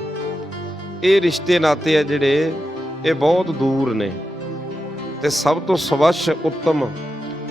ਇਹ ਰਿਸ਼ਤੇ ਨਾਤੇ ਆ ਜਿਹੜੇ, ਇਹ ਬਹੁਤ ਦੂਰ ਨੇ। ਤੇ ਸਭ ਤੋਂ ਸਵੱਛ, ਉੱਤਮ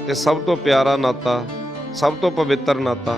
ਤੇ ਸਭ ਤੋਂ ਪਿਆਰਾ ਨਾਤਾ, ਸਭ ਤੋਂ ਪਵਿੱਤਰ ਨਾਤਾ,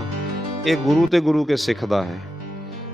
ਇਹ ਗੁਰੂ ਤੇ ਗੁਰੂ ਕੇ ਸਿੱਖ ਦਾ ਹੈ।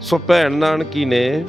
ਸੋ ਭੈਣ ਨਾਨਕੀ ਨੇ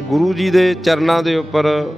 ਗੁਰੂ ਜੀ ਦੇ ਚਰਨਾਂ ਦੇ ਉੱਪਰ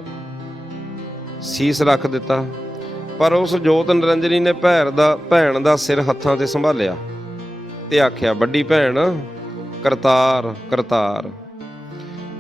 ਸੀਸ ਰੱਖ ਦਿੱਤਾ। ਪਰ ਉਸ ਜੋਤ ਨਿਰੰਜਨੀ ਨੇ ਭੈਰ ਦਾ, ਭੈਣ ਦਾ ਸਿਰ ਹੱਥਾਂ ਤੇ ਸੰਭਾਲਿਆ ਤੇ ਆਖਿਆ, ਵੱਡੀ ਭੈਣ, ਕਰਤਾਰ ਕਰਤਾਰ।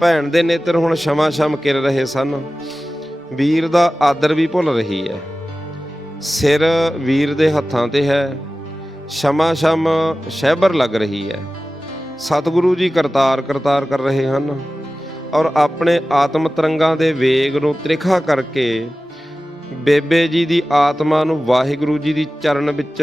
ਭੈਣ ਦੇ ਨੇਤਰ ਹੁਣ ਸ਼ਮਾ ਸ਼ਮ ਕਿਰ ਰਹੇ ਸਨ। ਵੀਰ ਦਾ ਆਦਰ ਵੀ ਭੁੱਲ ਰਹੀ ਹੈ। ਸਿਰ ਵੀਰ ਦੇ ਹੱਥਾਂ ਤੇ ਹੈ। ਸ਼ਮਾ ਸ਼ਮ ਸ਼ਹਿਬਰ ਲੱਗ ਰਹੀ ਹੈ। ਸਤਿਗੁਰੂ ਜੀ ਕਰਤਾਰ ਕਰਤਾਰ ਕਰ ਰਹੇ ਹਨ। ਔਰ ਆਪਣੇ ਆਤਮ ਤਰੰਗਾਂ ਦੇ ਵੇਗ ਨੂੰ ਤ੍ਰਿਖਾ ਕਰਕੇ ਬੇਬੇ ਜੀ ਦੀ ਆਤਮਾ ਨੂੰ ਵਾਹਿਗੁਰੂ ਜੀ ਦੀ ਚਰਨ ਵਿੱਚ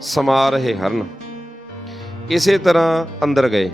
ਸਮਾ ਰਹੇ ਹਨ। ਇਸੇ ਤਰ੍ਹਾਂ ਅੰਦਰ ਗਏ।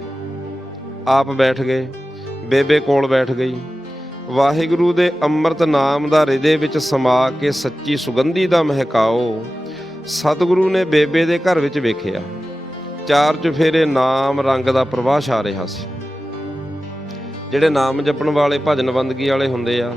ਆਪ ਬੈਠ ਗਏ। ਬੇਬੇ ਕੋਲ ਬੈਠ ਗਈ। ਵਾਹਿਗੁਰੂ ਦੇ ਅੰਮ੍ਰਿਤ ਨਾਮ ਦਾ ਹਿਰਦੇ ਵਿੱਚ ਸਮਾ ਕੇ ਸੱਚੀ ਸੁਗੰਧੀ ਦਾ ਮਹਿਕਾਓ ਸਤਿਗੁਰੂ ਨੇ ਬੇਬੇ ਦੇ ਘਰ ਵਿੱਚ ਵੇਖਿਆ। ਚਾਰ ਚੁਫੇਰੇ ਨਾਮ ਰੰਗ ਦਾ ਪ੍ਰਵਾਹ ਛਾ ਰਿਹਾ ਸੀ। ਜਿਹੜੇ ਨਾਮ ਜਪਣ ਵਾਲੇ ਭਜਨ ਬੰਦਗੀ ਵਾਲੇ ਹੁੰਦੇ ਆ,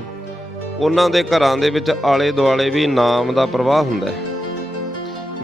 ਉਹਨਾਂ ਦੇ ਘਰਾਂ ਦੇ ਵਿੱਚ ਆਲੇ ਦੁਆਲੇ ਵੀ ਨਾਮ ਦਾ ਪ੍ਰਵਾਹ ਹੁੰਦਾ ਹੈ।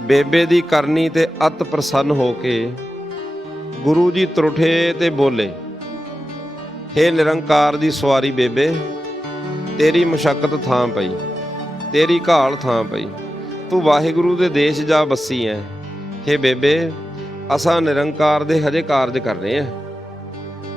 ਬੇਬੇ ਦੀ ਕਰਨੀ ਤੇ ਅਤ ਪ੍ਰਸੰਨ ਹੋ ਕੇ ਗੁਰੂ ਜੀ ਤਰੁਠੇ ਤੇ ਬੋਲੇ, ਹੇ ਨਿਰੰਕਾਰ ਦੀ ਸਵਾਰੀ ਬੇਬੇ, ਤੇਰੀ ਮੁਸ਼ਕਲ ਥਾਂ ਪਈ, ਤੇਰੀ ਘਾਲ ਥਾਂ ਪਈ, ਤੂੰ ਵਾਹਿਗੁਰੂ ਦੇ ਦੇਸ਼ ਜਾ ਬੱਸੀ ਐ ਹੇ ਬੇਬੇ, ਅਸਾਂ ਨਿਰੰਕਾਰ ਦੇ ਹਜੇ ਕਾਰਜ ਕਰ ਰਹੇ ਆ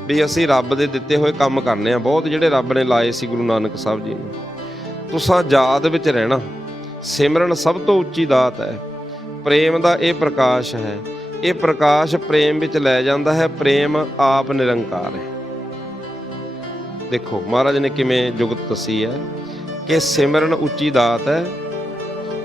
ਵੀ ਅਸੀਂ ਰੱਬ ਦੇ ਦਿੱਤੇ ਹੋਏ ਕੰਮ ਕਰਨੇ ਆ। ਬਹੁਤ ਜਿਹੜੇ ਰੱਬ ਨੇ ਲਾਏ ਸੀ ਗੁਰੂ ਨਾਨਕ ਸਾਹਿਬ ਜੀ ਨੇ। ਤੁਸਾਂ ਯਾਦ ਵਿੱਚ ਰਹਿਣਾ। ਸਿਮਰਨ ਸਭ ਤੋਂ ਉੱਚੀ ਦਾਤ ਹੈ। ਪ੍ਰੇਮ ਦਾ ਇਹ ਪ੍ਰਕਾਸ਼ ਹੈ। ਇਹ ਪ੍ਰਕਾਸ਼ ਪ੍ਰੇਮ ਵਿੱਚ ਲੈ ਜਾਂਦਾ ਹੈ। ਪ੍ਰੇਮ ਆਪ ਨਿਰੰਕਾਰ ਹੈ। ਦੇਖੋ, ਮਹਾਰਾਜ ਨੇ ਕਿਵੇਂ ਜੁਗਤ ਦੱਸੀ ਹੈ ਕਿ ਸਿਮਰਨ ਉੱਚੀ ਦਾਤ ਹੈ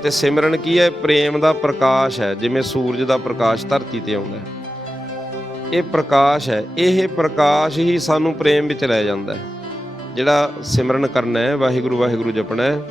ਤੇ ਸਿਮਰਨ ਕੀ ਹੈ? ਪ੍ਰੇਮ ਦਾ ਪ੍ਰਕਾਸ਼ ਹੈ, ਜਿਵੇਂ ਸੂਰਜ ਦਾ ਪ੍ਰਕਾਸ਼ ਧਰਤੀ ਤੇ ਆਉਂਦਾ ਹੈ। ਇਹ ਪ੍ਰਕਾਸ਼ ਹੈ। ਇਹ ਪ੍ਰਕਾਸ਼ ਹੀ ਸਾਨੂੰ ਪ੍ਰੇਮ ਵਿੱਚ ਲੈ ਜਾਂਦਾ ਹੈ। ਜਿਹੜਾ ਸਿਮਰਨ ਕਰਨਾ ਹੈ, ਵਾਹਿਗੁਰੂ ਵਾਹਿਗੁਰੂ ਜਪਣਾ ਹੈ,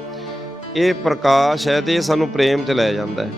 ਇਹ ਪ੍ਰਕਾਸ਼ ਹੈ ਤੇ ਇਹ ਸਾਨੂੰ ਪ੍ਰੇਮ 'ਚ ਲੈ ਜਾਂਦਾ ਹੈ।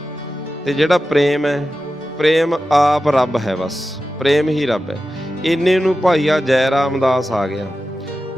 ਤੇ ਜਿਹੜਾ ਪ੍ਰੇਮ ਹੈ, ਪ੍ਰੇਮ ਆਪ ਰੱਬ ਹੈ ਬਸ। ਪ੍ਰੇਮ ਹੀ ਰੱਬ ਹੈ। ਇੰਨੇ ਨੂੰ ਭਾਈਆ ਜੈ ਰਾਮਦਾਸ ਆ ਗਿਆ।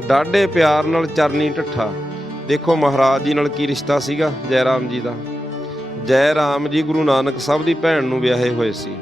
ਡਾਢੇ ਪਿਆਰ ਨਾਲ ਚਰਨੀ ਢੱਠਾ। ਦੇਖੋ ਮਹਾਰਾਜ ਜੀ ਨਾਲ ਕੀ ਰਿਸ਼ਤਾ ਸੀਗਾ ਜੈ ਰਾਮ ਜੀ ਦਾ। ਜੈ ਰਾਮ ਜੀ ਗੁਰੂ ਨਾਨਕ ਸਾਹਿਬ ਦੀ ਭੈਣ ਨੂੰ ਵਿਆਹੇ ਹੋਏ ਸੀ।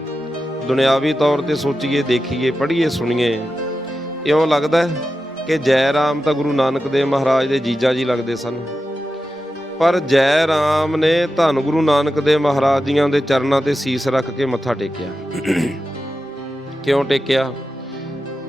ਦੁਨਿਆਵੀ ਤੌਰ ਤੇ ਸੋਚੀਏ, ਦੇਖੀਏ, ਪੜ੍ਹੀਏ, ਸੁਣੀਏ। ਇਉਂ ਲੱਗਦਾ ਕਿ ਜੈ ਰਾਮ ਤਾਂ ਗੁਰੂ ਨਾਨਕ ਦੇਵ ਮਹਾਰਾਜ ਦੇ ਜੀਜਾ ਜੀ ਲੱਗਦੇ ਸਨ। ਪਰ ਜੈ ਰਾਮ ਨੇ ਧੰਨ ਗੁਰੂ ਨਾਨਕ ਦੇਵ ਮਹਾਰਾਜ ਜੀਆਂ ਦੇ ਚਰਨਾਂ ਤੇ ਸੀਸ ਰੱਖ ਕੇ ਮੱਥਾ ਟੇਕਿਆ। ਕਿਉਂ ਟੇਕਿਆ?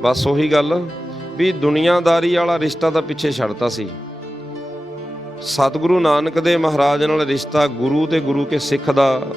ਬਸ ਉਹੀ ਗੱਲ ਵੀ ਦੁਨੀਆਦਾਰੀ ਵਾਲਾ ਰਿਸ਼ਤਾ ਤਾਂ ਪਿੱਛੇ ਛੱਡਤਾ ਸੀ। ਸਤਿਗੁਰੂ ਨਾਨਕ ਦੇ ਮਹਾਰਾਜ ਨਾਲ ਰਿਸ਼ਤਾ ਗੁਰੂ ਤੇ ਗੁਰੂ ਕੇ ਸਿੱਖ ਦਾ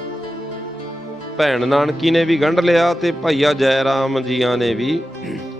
ਭੈਣ ਨਾਨਕੀ ਨੇ ਵੀ ਗੰਢ ਲਿਆ ਤੇ ਭਾਈਆ ਜੈ ਰਾਮ ਜੀਆਂ ਨੇ ਵੀ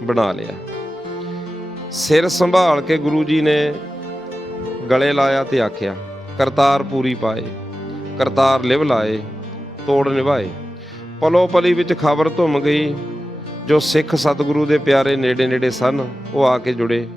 ਬਣਾ ਲਿਆ। ਸਿਰ ਸੰਭਾਲ ਕੇ ਗੁਰੂ ਜੀ ਨੇ ਗਲੇ ਲਾਇਆ ਤੇ ਆਖਿਆ, ਕਰਤਾਰ ਪੂਰੀ ਪਾਏ, ਕਰਤਾਰ ਲਿਵ ਲਾਏ, ਤੋੜ ਨਿਭਾਏ। ਪਲੋ ਪਲੀ ਵਿੱਚ ਖਬਰ ਧੁੰਮ ਗਈ, ਜੋ ਸਿੱਖ ਸਤਿਗੁਰੂ ਦੇ ਪਿਆਰੇ ਨੇੜੇ ਨੇੜੇ ਸਨ, ਉਹ ਆ ਕੇ ਜੁੜੇ।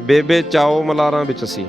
ਬੇਬੇ ਚਾਓ ਮਲਾਰਾਂ ਵਿੱਚ ਸੀ,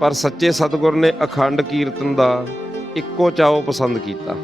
ਪਰ ਸੱਚੇ ਸਤਿਗੁਰ ਨੇ ਅਖੰਡ ਕੀਰਤਨ ਦਾ ਇੱਕੋ ਚਾਓ ਪਸੰਦ ਕੀਤਾ।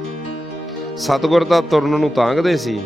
ਸਤਿਗੁਰ ਦਾ ਤੁਰਨ ਨੂੰ ਤਾਂਗਦੇ ਸੀ,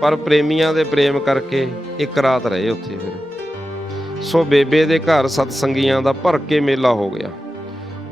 ਪਰ ਪ੍ਰੇਮੀਆਂ ਦੇ ਪ੍ਰੇਮ ਕਰਕੇ ਇੱਕ ਰਾਤ ਰਹੇ ਉੱਥੇ ਫਿਰ। ਸੋ ਬੇਬੇ ਦੇ ਘਰ ਸਤਸੰਗੀਆਂ ਦਾ ਭਰ ਕੇ ਮੇਲਾ ਹੋ ਗਿਆ।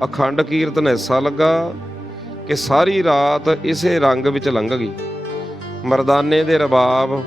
ਅਖੰਡ ਕੀਰਤਨ ਐਸਾ ਲੱਗਾ ਕਿ ਸਾਰੀ ਰਾਤ ਇਸੇ ਰੰਗ ਵਿੱਚ ਲੰਘ ਗਈ। ਮਰਦਾਨੇ ਦੇ ਰਬਾਬ,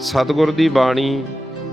ਸਤਿਗੁਰ ਦੀ ਬਾਣੀ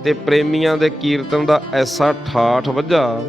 ਤੇ ਪ੍ਰੇਮੀਆਂ ਦੇ ਕੀਰਤਨ ਦਾ ਐਸਾ ਠਾਠ ਵੱਜਾ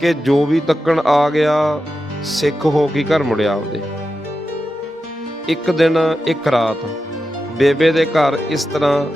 ਕਿ ਜੋ ਵੀ ਤੱਕਣ ਆ ਗਿਆ, ਸਿੱਖ ਹੋ ਕੇ ਘਰ ਮੁੜਿਆ ਉਹਦੇ ਇੱਕ ਦਿਨ, ਇੱਕ ਰਾਤ। ਬੇਬੇ ਦੇ ਘਰ ਇਸ ਤਰ੍ਹਾਂ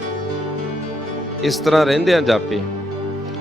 ਇਸ ਤਰ੍ਹਾਂ ਰਹਿੰਦਿਆਂ ਜਾਪੇ।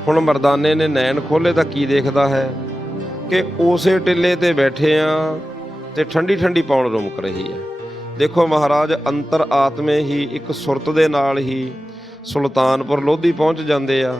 ਹੁਣ ਮਰਦਾਨੇ ਨੇ ਨੈਣ ਖੋਲੇ ਤਾਂ ਕੀ ਦੇਖਦਾ ਹੈ ਕਿ ਉਸੇ ਟਿੱਲੇ ਤੇ ਬੈਠੇ ਆ ਤੇ ਠੰਡੀ ਠੰਡੀ ਪੌਣ ਰੁਮਕ ਰਹੀ ਹੈ। ਦੇਖੋ ਮਹਾਰਾਜ, ਅੰਤਰ ਆਤਮੇ ਹੀ ਇੱਕ ਸੁਰਤ ਦੇ ਨਾਲ ਹੀ ਸੁਲਤਾਨਪੁਰ ਲੋਧੀ ਪਹੁੰਚ ਜਾਂਦੇ ਆ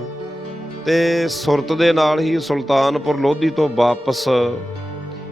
ਤੇ ਸੁਰਤ ਦੇ ਨਾਲ ਹੀ ਸੁਲਤਾਨਪੁਰ ਲੋਧੀ ਤੋਂ ਵਾਪਸ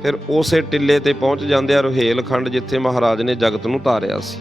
ਫਿਰ ਉਸੇ ਟਿੱਲੇ ਤੇ ਪਹੁੰਚ ਜਾਂਦੇ ਆ ਰੋਹੇਲਖੰਡ ਜਿੱਥੇ ਮਹਾਰਾਜ ਨੇ ਜਗਤ ਨੂੰ ਧਾਰਿਆ ਸੀ।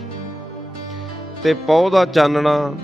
ਤੇ ਪੌ ਦਾ ਚਾਨਣਾ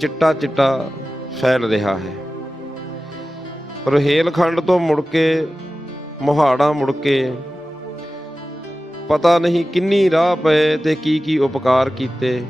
ਚਿੱਟਾ ਚਿੱਟਾ ਫੈਲ ਰਿਹਾ ਹੈ। ਰੋਹੇਲਖੰਡ ਤੋਂ ਮੁੜ ਕੇ, ਮੋਹਾੜਾ ਮੁੜ ਕੇ ਪਤਾ ਨਹੀਂ ਕਿੰਨੀ ਰਾਹ ਪਏ ਤੇ ਕੀ ਕੀ ਉਪਕਾਰ ਕੀਤੇ।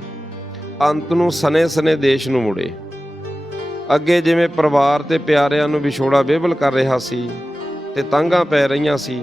ਅੰਤ ਨੂੰ ਸਨੇ ਸਨੇ ਦੇਸ਼ ਨੂੰ ਮੁੜੇ। ਅੱਗੇ ਜਿਵੇਂ ਪਰਿਵਾਰ ਤੇ ਪਿਆਰਿਆਂ ਨੂੰ ਵਿਛੋੜਾ ਬੇਬਲ ਕਰ ਰਿਹਾ ਸੀ ਤੇ ਤਾਂਗਾ ਪੈ ਰਹੀਆਂ ਸੀ,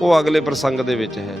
ਉਹ ਅਗਲੇ ਪ੍ਰਸੰਗ ਦੇ ਵਿੱਚ ਹੈ।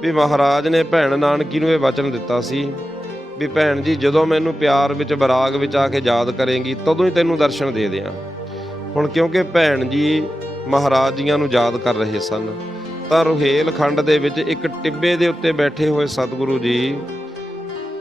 ਵੀ ਮਹਾਰਾਜ ਨੇ ਭੈਣ ਨਾਨਕੀ ਨੂੰ ਇਹ ਵਚਨ ਦਿੱਤਾ ਸੀ, ਵੀ ਭੈਣ ਜੀ, ਜਦੋਂ ਮੈਨੂੰ ਪਿਆਰ ਵਿੱਚ ਬਰਾਗ ਵਿੱਚ ਆ ਕੇ ਯਾਦ ਕਰੇਂਗੀ, ਤਦੋਂ ਹੀ ਤੈਨੂੰ ਦਰਸ਼ਨ ਦੇ ਦਿਆਂ। ਹੁਣ ਕਿਉਂਕਿ ਭੈਣ ਜੀ ਮਹਾਰਾਜ ਜੀਆਂ ਨੂੰ ਯਾਦ ਕਰ ਰਹੇ ਸਨ, ਤਾਂ ਰੋਹੇਲਖੰਡ ਦੇ ਵਿੱਚ ਇੱਕ ਟਿੱਬੇ ਦੇ ਉੱਤੇ ਬੈਠੇ ਹੋਏ ਸਤਿਗੁਰੂ ਜੀ,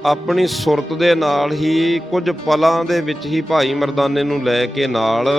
ਆਪਣੀ ਸੁਰਤ ਦੇ ਨਾਲ ਹੀ ਕੁਝ ਪਲਾਂ ਦੇ ਵਿੱਚ ਹੀ ਭਾਈ ਮਰਦਾਨੇ ਨੂੰ ਲੈ ਕੇ ਨਾਲ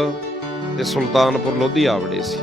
ਤੇ ਸੁਲਤਾਨਪੁਰ ਲੋਧੀ ਆਵੜੇ ਸੀ।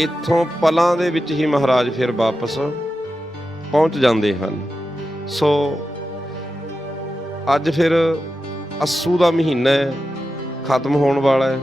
ਇੱਥੋਂ ਪਲਾਂ ਦੇ ਵਿੱਚ ਹੀ ਮਹਾਰਾਜ ਫਿਰ ਵਾਪਸ ਪਹੁੰਚ ਜਾਂਦੇ ਹਨ। ਸੋ ਅੱਜ ਫਿਰ ਅੱਸੂ ਦਾ ਮਹੀਨਾ ਹੈ, ਖਤਮ ਹੋਣ ਵਾਲਾ ਹੈ।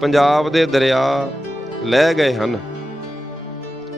ਪੰਜਾਬ ਦੇ ਦਰਿਆ ਲੈ ਗਏ ਹਨ।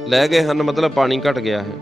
ਲੈ ਗਏ ਹਨ ਮਤਲਬ ਪਾਣੀ ਘਟ ਗਿਆ ਹੈ।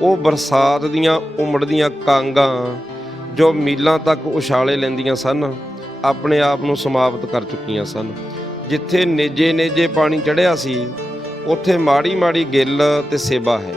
ਉਹ ਬਰਸਾਤ ਦੀਆਂ ਉਮੜਦੀਆਂ ਕਾਂਗਾਂ ਜੋ ਮੀਲਾਂ ਤੱਕ ਉਛਾਲੇ ਲੈਂਦੀਆਂ ਸਨ, ਆਪਣੇ ਆਪ ਨੂੰ ਸਮਾਪਤ ਕਰ ਚੁੱਕੀਆਂ ਸਨ। ਜਿੱਥੇ ਨੇਜੇ ਨੇਜੇ ਪਾਣੀ ਚੜਿਆ ਸੀ ਉੱਥੇ ਮਾੜੀ ਮਾੜੀ ਗਿੱਲ ਤੇ ਸੇਬਾ ਹੈ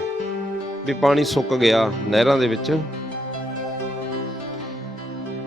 ਵੀ ਪਾਣੀ ਸੁੱਕ ਗਿਆ ਨਹਿਰਾਂ ਦੇ ਵਿੱਚ।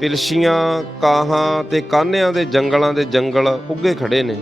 ਪਿਲਸ਼ੀਆਂ, ਕਾਹਾਂ ਤੇ ਕਾਨਿਆਂ ਦੇ ਜੰਗਲਾਂ ਦੇ ਜੰਗਲ ਉੱਗੇ ਖੜੇ ਨੇ।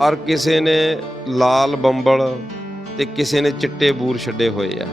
ਔਰ ਕਿਸੇ ਨੇ ਲਾਲ ਬੰਬਲ ਤੇ ਕਿਸੇ ਨੇ ਚਿੱਟੇ ਬੂਰ ਛੱਡੇ ਹੋਏ ਆ।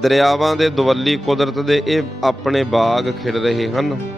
ਦਰਿਆਵਾਂ ਦੇ ਦਵੱਲੀ ਕੁਦਰਤ ਦੇ ਇਹ ਆਪਣੇ ਬਾਗ ਖਿੜ ਰਹੇ ਹਨ।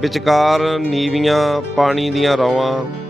ਵਿਚਕਾਰ ਨੀਵੀਆਂ ਪਾਣੀ ਦੀਆਂ ਰੌਆਂ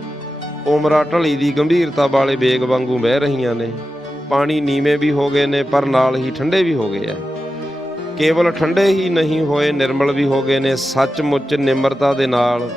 ਉਮਰਾ ਢਲੀ ਦੀ ਗੰਭੀਰਤਾ ਵਾਲੇ ਵੇਗ ਵਾਂਗੂ ਵਹਿ ਰਹੀਆਂ ਨੇ। ਪਾਣੀ ਨੀਵੇਂ ਵੀ ਹੋ ਗਏ ਨੇ, ਪਰ ਨਾਲ ਹੀ ਠੰਡੇ ਵੀ ਹੋ ਗਏ ਆ ਕੇਵਲ ਠੰਡੇ ਹੀ ਨਹੀਂ ਹੋਏ, ਨਿਰਮਲ ਵੀ ਹੋ ਗਏ ਨੇ। ਸੱਚਮੁੱਚ ਨਿਮਰਤਾ ਦੇ ਨਾਲ,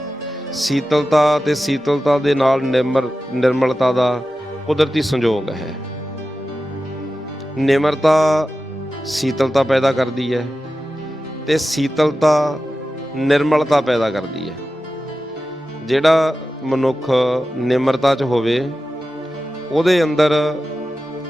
ਸੀਤਲਤਾ ਤੇ ਸੀਤਲਤਾ ਦੇ ਨਾਲ ਨਿਮਰ, ਨਿਰਮਲਤਾ ਦਾ ਕੁਦਰਤੀ ਸੰਜੋਗ ਹੈ। ਨਿਮਰਤਾ ਸੀਤਲਤਾ ਪੈਦਾ ਕਰਦੀ ਹੈ ਤੇ ਸੀਤਲਤਾ ਨਿਰਮਲਤਾ ਪੈਦਾ ਕਰਦੀ ਹੈ ਜਿਹੜਾ ਮਨੁੱਖ ਨਿਮਰਤਾ 'ਚ ਹੋਵੇ, ਉਹਦੇ ਅੰਦਰ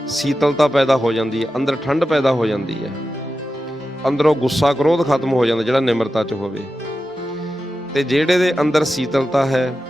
ਸੀਤਲਤਾ ਪੈਦਾ ਹੋ ਜਾਂਦੀ ਹੈ, ਅੰਦਰ ਠੰਡ ਪੈਦਾ ਹੋ ਜਾਂਦੀ ਹੈ। ਅੰਦਰੋਂ ਗੁੱਸਾ ਕ੍ਰੋਧ ਖਤਮ ਹੋ ਜਾਂਦਾ ਜਿਹੜਾ ਨਿਮਰਤਾ 'ਚ ਹੋਵੇ। ਤੇ ਜਿਹੜੇ ਦੇ ਅੰਦਰ ਸੀਤਲਤਾ ਹੈ,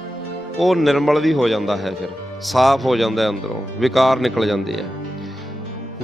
ਉਹ ਨਿਰਮਲ ਵੀ ਹੋ ਜਾਂਦਾ ਹੈ ਫਿਰ, ਸਾਫ਼ ਹੋ ਜਾਂਦਾ ਹੈ ਅੰਦਰੋਂ, ਵਿਕਾਰ ਨਿਕਲ ਜਾਂਦੇ ਆ।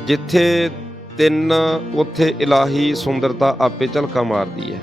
ਜਿੱਥੇ ਤਿੰਨ, ਉੱਥੇ ਇਲਾਹੀ ਸੁੰਦਰਤਾ ਆਪੇ ਝਲਕਾ ਮਾਰਦੀ ਹੈ।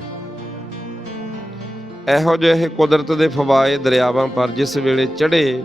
ਇਹੋ ਜਿਹੇ ਕੁਦਰਤ ਦੇ ਫਵਾਏ ਦਰਿਆਵਾਂ ਪਰ ਜਿਸ ਵੇਲੇ ਚੜ੍ਹੇ,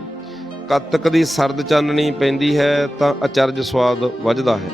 ਕੱਤਕ ਦੀ ਸਰਦ ਚਾਨਣੀ ਪੈਂਦੀ ਹੈ ਤਾਂ ਅਚਰਜ ਸਵਾਦ ਵੱਜਦਾ ਹੈ।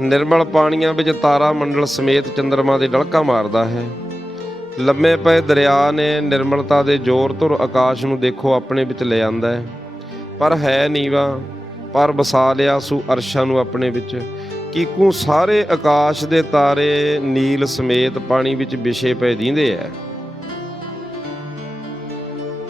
ਨਿਰਮਲ ਪਾਣੀਆਂ ਵਿੱਚ ਤਾਰਾ ਮੰਡਲ ਸਮੇਤ ਚੰ드ਰਮਾ ਦੇ ਡਲਕਾ ਮਾਰਦਾ ਹੈ। ਲੰਮੇ ਪਏ ਦਰਿਆ ਨੇ ਨਿਰਮਲਤਾ ਦੇ ਜ਼ੋਰ ਧੁਰ ਆਕਾਸ਼ ਨੂੰ ਦੇਖੋ ਆਪਣੇ ਵਿੱਚ ਲੈ ਆਂਦਾ ਹੈ। ਪਰ ਹੈ ਨੀਵਾ, ਪਰ ਵਸਾ ਲਿਆ ਸੂ ਅਰਸ਼ਾਂ ਨੂੰ ਆਪਣੇ ਵਿੱਚ। ਕੀਕੂ ਸਾਰੇ ਆਕਾਸ਼ ਦੇ ਤਾਰੇ ਨੀਲ ਸਮੇਤ ਪਾਣੀ ਵਿੱਚ ਵਿਛੇ ਪਏ ਦੀਂਦੇ ਐ।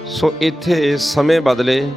ਸੋ ਇੱਥੇ ਸਮੇਂ ਬਦਲੇ,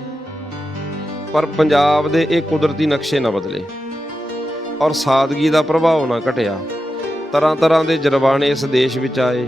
ਪਰ ਪੰਜਾਬ ਦੇ ਇਹ ਕੁਦਰਤੀ ਨਕਸ਼ੇ ਨਾ ਬਦਲੇ ਔਰ ਸਾਦਗੀ ਦਾ ਪ੍ਰਭਾਵ ਨਾ ਘਟਿਆ। ਤਰ੍ਹਾਂ ਤਰ੍ਹਾਂ ਦੇ ਜਰਬਾਨੇ ਇਸ ਦੇਸ਼ ਵਿੱਚ ਆਏ,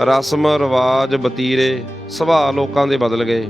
ਰਸਮ, ਰਿਵਾਜ, ਬਤੀਰੇ, ਸੁਭਾਅ ਲੋਕਾਂ ਦੇ ਬਦਲ ਗਏ।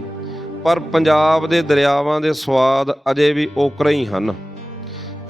ਪਰ ਪੰਜਾਬ ਦੇ ਦਰਿਆਵਾਂ ਦੇ ਸਵਾਦ ਅਜੇ ਵੀ ਓਕਰੇ ਹੀ ਹਨ।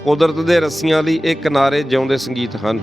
ਕੁਦਰਤ ਦੇ ਰੱਸੀਆਂ ਲਈ ਇਹ ਕਿਨਾਰੇ ਜਿਉਂਦੇ ਸੰਗੀਤ ਹਨ,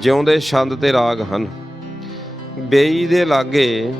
ਜਿਉਂਦੇ ਛੰਦ ਤੇ ਰਾਗ ਹਨ। ਬੇਈ ਦੇ ਲਾਗੇ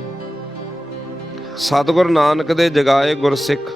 ਸਤਿਗੁਰ ਨਾਨਕ ਦੇ ਜਗਾਏ ਗੁਰਸਿੱਖ,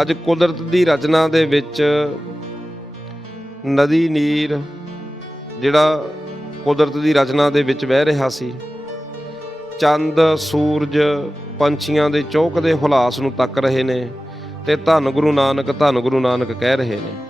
ਅੱਜ ਕੁਦਰਤ ਦੀ ਰਚਨਾ ਦੇ ਵਿੱਚ ਨਦੀ ਨੀਰ, ਜਿਹੜਾ ਕੁਦਰਤ ਦੀ ਰਚਨਾ ਦੇ ਵਿੱਚ ਵਹਿ ਰਿਹਾ ਸੀ, ਚੰਦ, ਸੂਰਜ, ਪੰਛੀਆਂ ਦੇ ਚੌਕ ਦੇ ਹੁਲਾਸ ਨੂੰ ਤੱਕ ਰਹੇ ਨੇ ਤੇ ਧੰਨ ਗੁਰੂ ਨਾਨਕ, ਧੰਨ ਗੁਰੂ ਨਾਨਕ ਕਹਿ ਰਹੇ ਨੇ।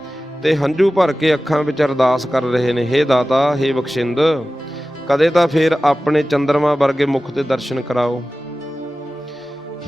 ਤੇ ਹੰਝੂ ਭਰ ਕੇ ਅੱਖਾਂ ਵਿੱਚ ਅਰਦਾਸ ਕਰ ਰਹੇ ਨੇ, ਹੇ ਦਾਤਾ, ਹੇ ਬਖਸ਼ਿੰਦ, ਕਦੇ ਤਾਂ ਫੇਰ ਆਪਣੇ ਚੰਦਰਮਾ ਵਰਗੇ ਮੁਖ ਤੇ ਦਰਸ਼ਨ ਕਰਾਓ।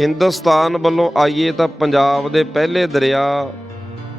ਹਿੰਦੁਸਤਾਨ ਵੱਲੋਂ ਆਈਏ ਤਾਂ ਪੰਜਾਬ ਦੇ ਪਹਿਲੇ ਦਰਿਆ,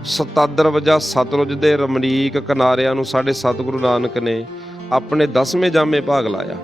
ਸਤਾਦਰ ਵਜਾ ਸਤਲੁਜ ਦੇ ਰਮਣੀਕ ਕਿਨਾਰਿਆਂ ਨੂੰ ਸਾਡੇ ਸਤਿਗੁਰੂ ਨਾਨਕ ਨੇ ਆਪਣੇ 10ਵੇਂ ਜਾਮੇ ਭਾਗ ਲਾਇਆ।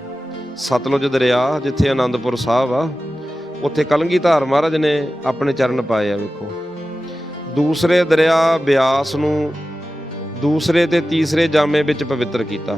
ਸਤਲੁਜ ਦਰਿਆ ਜਿੱਥੇ ਆਨੰਦਪੁਰ ਸਾਹਿਬ ਆ, ਉੱਥੇ ਕਲਗੀਧਰ ਮਹਾਰਾਜ ਨੇ ਆਪਣੇ ਚਰਨ ਪਾਏ ਆ, ਵੇਖੋ। ਦੂਸਰੇ ਦਰਿਆ ਬਿਆਸ ਨੂੰ ਦੂਸਰੇ ਤੇ ਤੀਸਰੇ ਜਾਮੇ ਵਿੱਚ ਪਵਿੱਤਰ ਕੀਤਾ।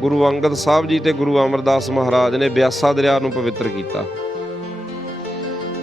ਗੁਰੂ ਅੰਗਦ ਸਾਹਿਬ ਜੀ ਤੇ ਗੁਰੂ ਅਮਰਦਾਸ ਮਹਾਰਾਜ ਨੇ ਬਿਆਸਾ ਦਰਿਆ ਨੂੰ ਪਵਿੱਤਰ ਕੀਤਾ।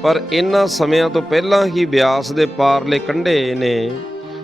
ਪਰ ਇਹਨਾਂ ਸਮਿਆਂ ਤੋਂ ਪਹਿਲਾਂ ਹੀ ਬਿਆਸ ਦੇ ਪਾਰਲੇ ਕੰਢੇ ਨੇ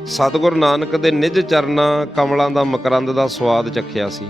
ਸਤਿਗੁਰੂ ਨਾਨਕ ਦੇ ਨਿਜ ਚਰਨਾਂ ਕਮਲਾਂ ਦਾ ਮਕਰੰਦ ਦਾ ਸਵਾਦ ਚੱਖਿਆ ਸੀ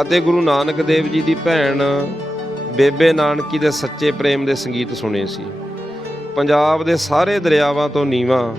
ਅਤੇ ਗੁਰੂ ਨਾਨਕ ਦੇਵ ਜੀ ਦੀ ਭੈਣ ਬੇਬੇ ਨਾਨਕੀ ਦੇ ਸੱਚੇ ਪ੍ਰੇਮ ਦੇ ਸੰਗੀਤ ਸੁਣੇ ਸੀ। ਪੰਜਾਬ ਦੇ ਸਾਰੇ ਦਰਿਆਵਾਂ ਤੋਂ ਨੀਵਾਂ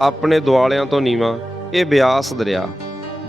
ਆਪਣੇ ਦੁਆਲਿਆਂ ਤੋਂ ਨੀਵਾਂ, ਇਹ ਬਿਆਸ ਦਰਿਆ,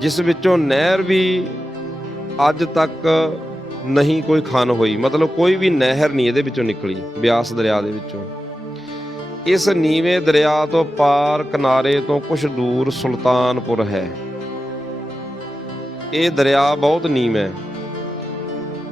ਜਿਸ ਵਿੱਚੋਂ ਨਹਿਰ ਵੀ ਅੱਜ ਤੱਕ ਨਹੀਂ ਕੋਈ ਖਾਨ ਹੋਈ, ਮਤਲਬ ਕੋਈ ਵੀ ਨਹਿਰ ਨਹੀਂ ਇਹਦੇ ਵਿੱਚੋਂ ਨਿਕਲੀ, ਬਿਆਸ ਦਰਿਆ ਦੇ ਵਿੱਚੋਂ। ਇਸ ਨੀਵੇਂ ਦਰਿਆ ਤੋਂ ਪਾਰ ਕਿਨਾਰੇ ਤੋਂ ਕੁਝ ਦੂਰ ਸੁਲਤਾਨਪੁਰ ਹੈ। ਇਹ ਦਰਿਆ ਬਹੁਤ ਨੀਵਾਂ ਹੈ।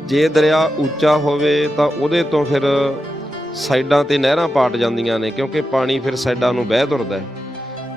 ਜੇ ਦਰਿਆ ਉੱਚਾ ਹੋਵੇ ਤਾਂ ਉਹਦੇ ਤੋਂ ਫਿਰ ਸਾਈਡਾਂ ਤੇ ਨਹਿਰਾਂ ਪਾਟ ਜਾਂਦੀਆਂ ਨੇ, ਕਿਉਂਕਿ ਪਾਣੀ ਫਿਰ ਸਾਈਡਾਂ ਨੂੰ ਵਹਿ ਤੁਰਦਾ ਹੈ।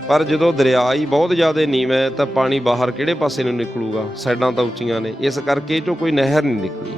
ਪਰ ਜਦੋਂ ਦਰਿਆ ਹੀ ਬਹੁਤ ਜ਼ਿਆਦਾ ਨੀਵਾਂ ਹੈ, ਤਾਂ ਪਾਣੀ ਬਾਹਰ ਕਿਹੜੇ ਪਾਸੇ ਨੂੰ ਨਿਕਲੂਗਾ? ਸਾਈਡਾਂ ਤਾਂ ਉੱਚੀਆਂ ਨੇ। ਇਸ ਕਰਕੇ ਇਹ ਚੋਂ ਕੋਈ ਨਹਿਰ ਨਹੀਂ ਨਿਕਲੀ।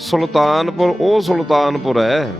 ਸੁਲਤਾਨਪੁਰ, ਉਹ ਸੁਲਤਾਨਪੁਰ ਹੈ,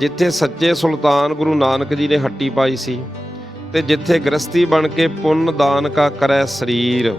ਜਿੱਥੇ ਸੱਚੇ ਸੁਲਤਾਨ ਗੁਰੂ ਨਾਨਕ ਜੀ ਨੇ ਹੱਟੀ ਪਾਈ ਸੀ ਤੇ ਜਿੱਥੇ ਗ੍ਰਸਤੀ ਬਣ ਕੇ ਪੁੰਨ ਦਾਨ ਕਾ ਕਰੈ ਸਰੀਰ,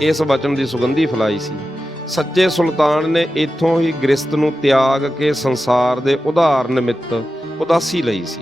ਇਸ ਵਚਨ ਦੀ ਸੁਗੰਧੀ ਫਲਾਈ ਸੀ। ਸੱਚੇ ਸੁਲਤਾਨ ਨੇ ਇੱਥੋਂ ਹੀ ਗ੍ਰਸਤ ਨੂੰ ਤਿਆਗ ਕੇ ਸੰਸਾਰ ਦੇ ਉਧਾਰ ਨਿਮਿਤ ਉਦਾਸੀ ਲਈ ਸੀ।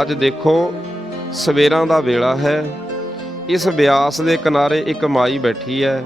ਅੱਜ ਦੇਖੋ, ਸਵੇਰਾਂ ਦਾ ਵੇਲਾ ਹੈ। ਇਸ ਬਿਆਸ ਦੇ ਕਿਨਾਰੇ ਇੱਕ ਮਾਈ ਬੈਠੀ ਹੈ।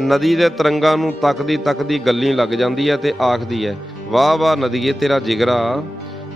ਨਦੀ ਦੇ ਤਰੰਗਾਂ ਨੂੰ ਤੱਕਦੀ ਤੱਕਦੀ ਗੱਲੀ ਲੱਗ ਜਾਂਦੀ ਹੈ ਤੇ ਆਖਦੀ ਹੈ, ਵਾਹ ਵਾਹ ਨਦੀਏ, ਤੇਰਾ ਜਿਗਰਾ।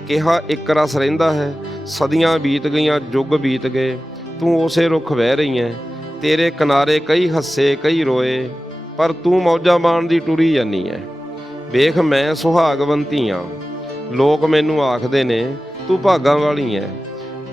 ਕਿਹਾ ਇੱਕ ਰਸ ਰਹਿੰਦਾ ਹੈ। ਸਦੀਆਂ ਬੀਤ ਗਈਆਂ ਯੁੱਗ ਬੀਤ ਗਏ। ਤੂੰ ਉਸੇ ਰੁੱਖ ਵਹਿ ਰਹੀ ਹੈ। ਤੇਰੇ ਕਿਨਾਰੇ ਕਈ ਹੱਸੇ, ਕਈ ਰੋਏ। ਪਰ ਤੂੰ ਮੌਜਾਂ ਮਾਣ ਦੀ ਟੁਰੀ ਜਾਨੀ ਹੈ। ਵੇਖ, ਮੈਂ ਸੁਹਾਗਵੰਤੀ ਆ। ਲੋਕ ਮੈਨੂੰ ਆਖਦੇ ਨੇ ਤੂੰ ਭਾਗਾਂ ਵਾਲੀ ਐ।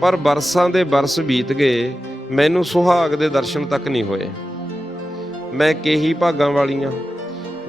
ਪਰ ਬਰਸਾਂ ਦੇ ਬਰਸ ਬੀਤ ਗਏ, ਮੈਨੂੰ ਸੁਹਾਗ ਦੇ ਦਰਸ਼ਨ ਤੱਕ ਨਹੀਂ ਹੋਏ। ਮੈਂ ਕਹੀ ਭਾਗਾਂ ਵਾਲੀਆਂ,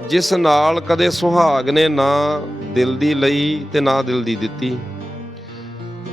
ਜਿਸ ਨਾਲ ਕਦੇ ਸੁਹਾਗ ਨੇ ਨਾ ਦਿਲ ਦੀ ਲਈ ਤੇ ਨਾ ਦਿਲ ਦੀ ਦਿੱਤੀ।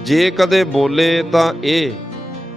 ਜੇ ਕਦੇ ਬੋਲੇ ਤਾਂ ਇਹ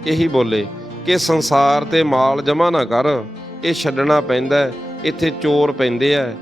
ਇਹੀ ਬੋਲੇ ਕਿ ਸੰਸਾਰ ਤੇ ਮਾਲ ਜਮਾ ਨਾ ਕਰ, ਇਹ ਛੱਡਣਾ ਪੈਂਦਾ ਇੱਥੇ ਚੋਰ ਪੈਂਦੇ ਆ।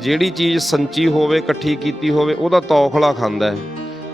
ਜਿਹੜੀ ਚੀਜ਼ ਸੰਚੀ ਹੋਵੇ, ਇਕੱਠੀ ਕੀਤੀ ਹੋਵੇ, ਉਹਦਾ ਤੌਖਲਾ ਖਾਂਦਾ ਹੈ।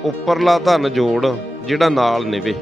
ਉੱਪਰਲਾ ਧਨ ਜੋੜ ਜਿਹੜਾ ਨਾਲ ਨਿਵੇ।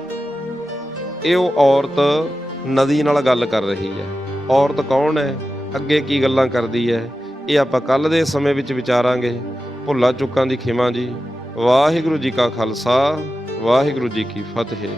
ਇਹ ਉਹ ਔਰਤ ਨਦੀ ਨਾਲ ਗੱਲ ਕਰ ਰਹੀ ਹੈ। ਔਰਤ ਕੌਣ ਹੈ? ਅੱਗੇ ਕੀ ਗੱਲਾਂ ਕਰਦੀ ਹੈ? ਇਹ ਆਪਾਂ ਕੱਲ ਦੇ ਸਮੇਂ ਵਿੱਚ ਵਿਚਾਰਾਂਗੇ। ਭੁੱਲਾ ਚੁੱਕਾਂ ਦੀ ਖਿਮਾ ਜੀ। ਵਾਹਿਗੁਰੂ ਜੀ ਕਾ ਖਾਲਸਾ, ਵਾਹਿਗੁਰੂ ਜੀ ਕੀ ਫਤਿਹ।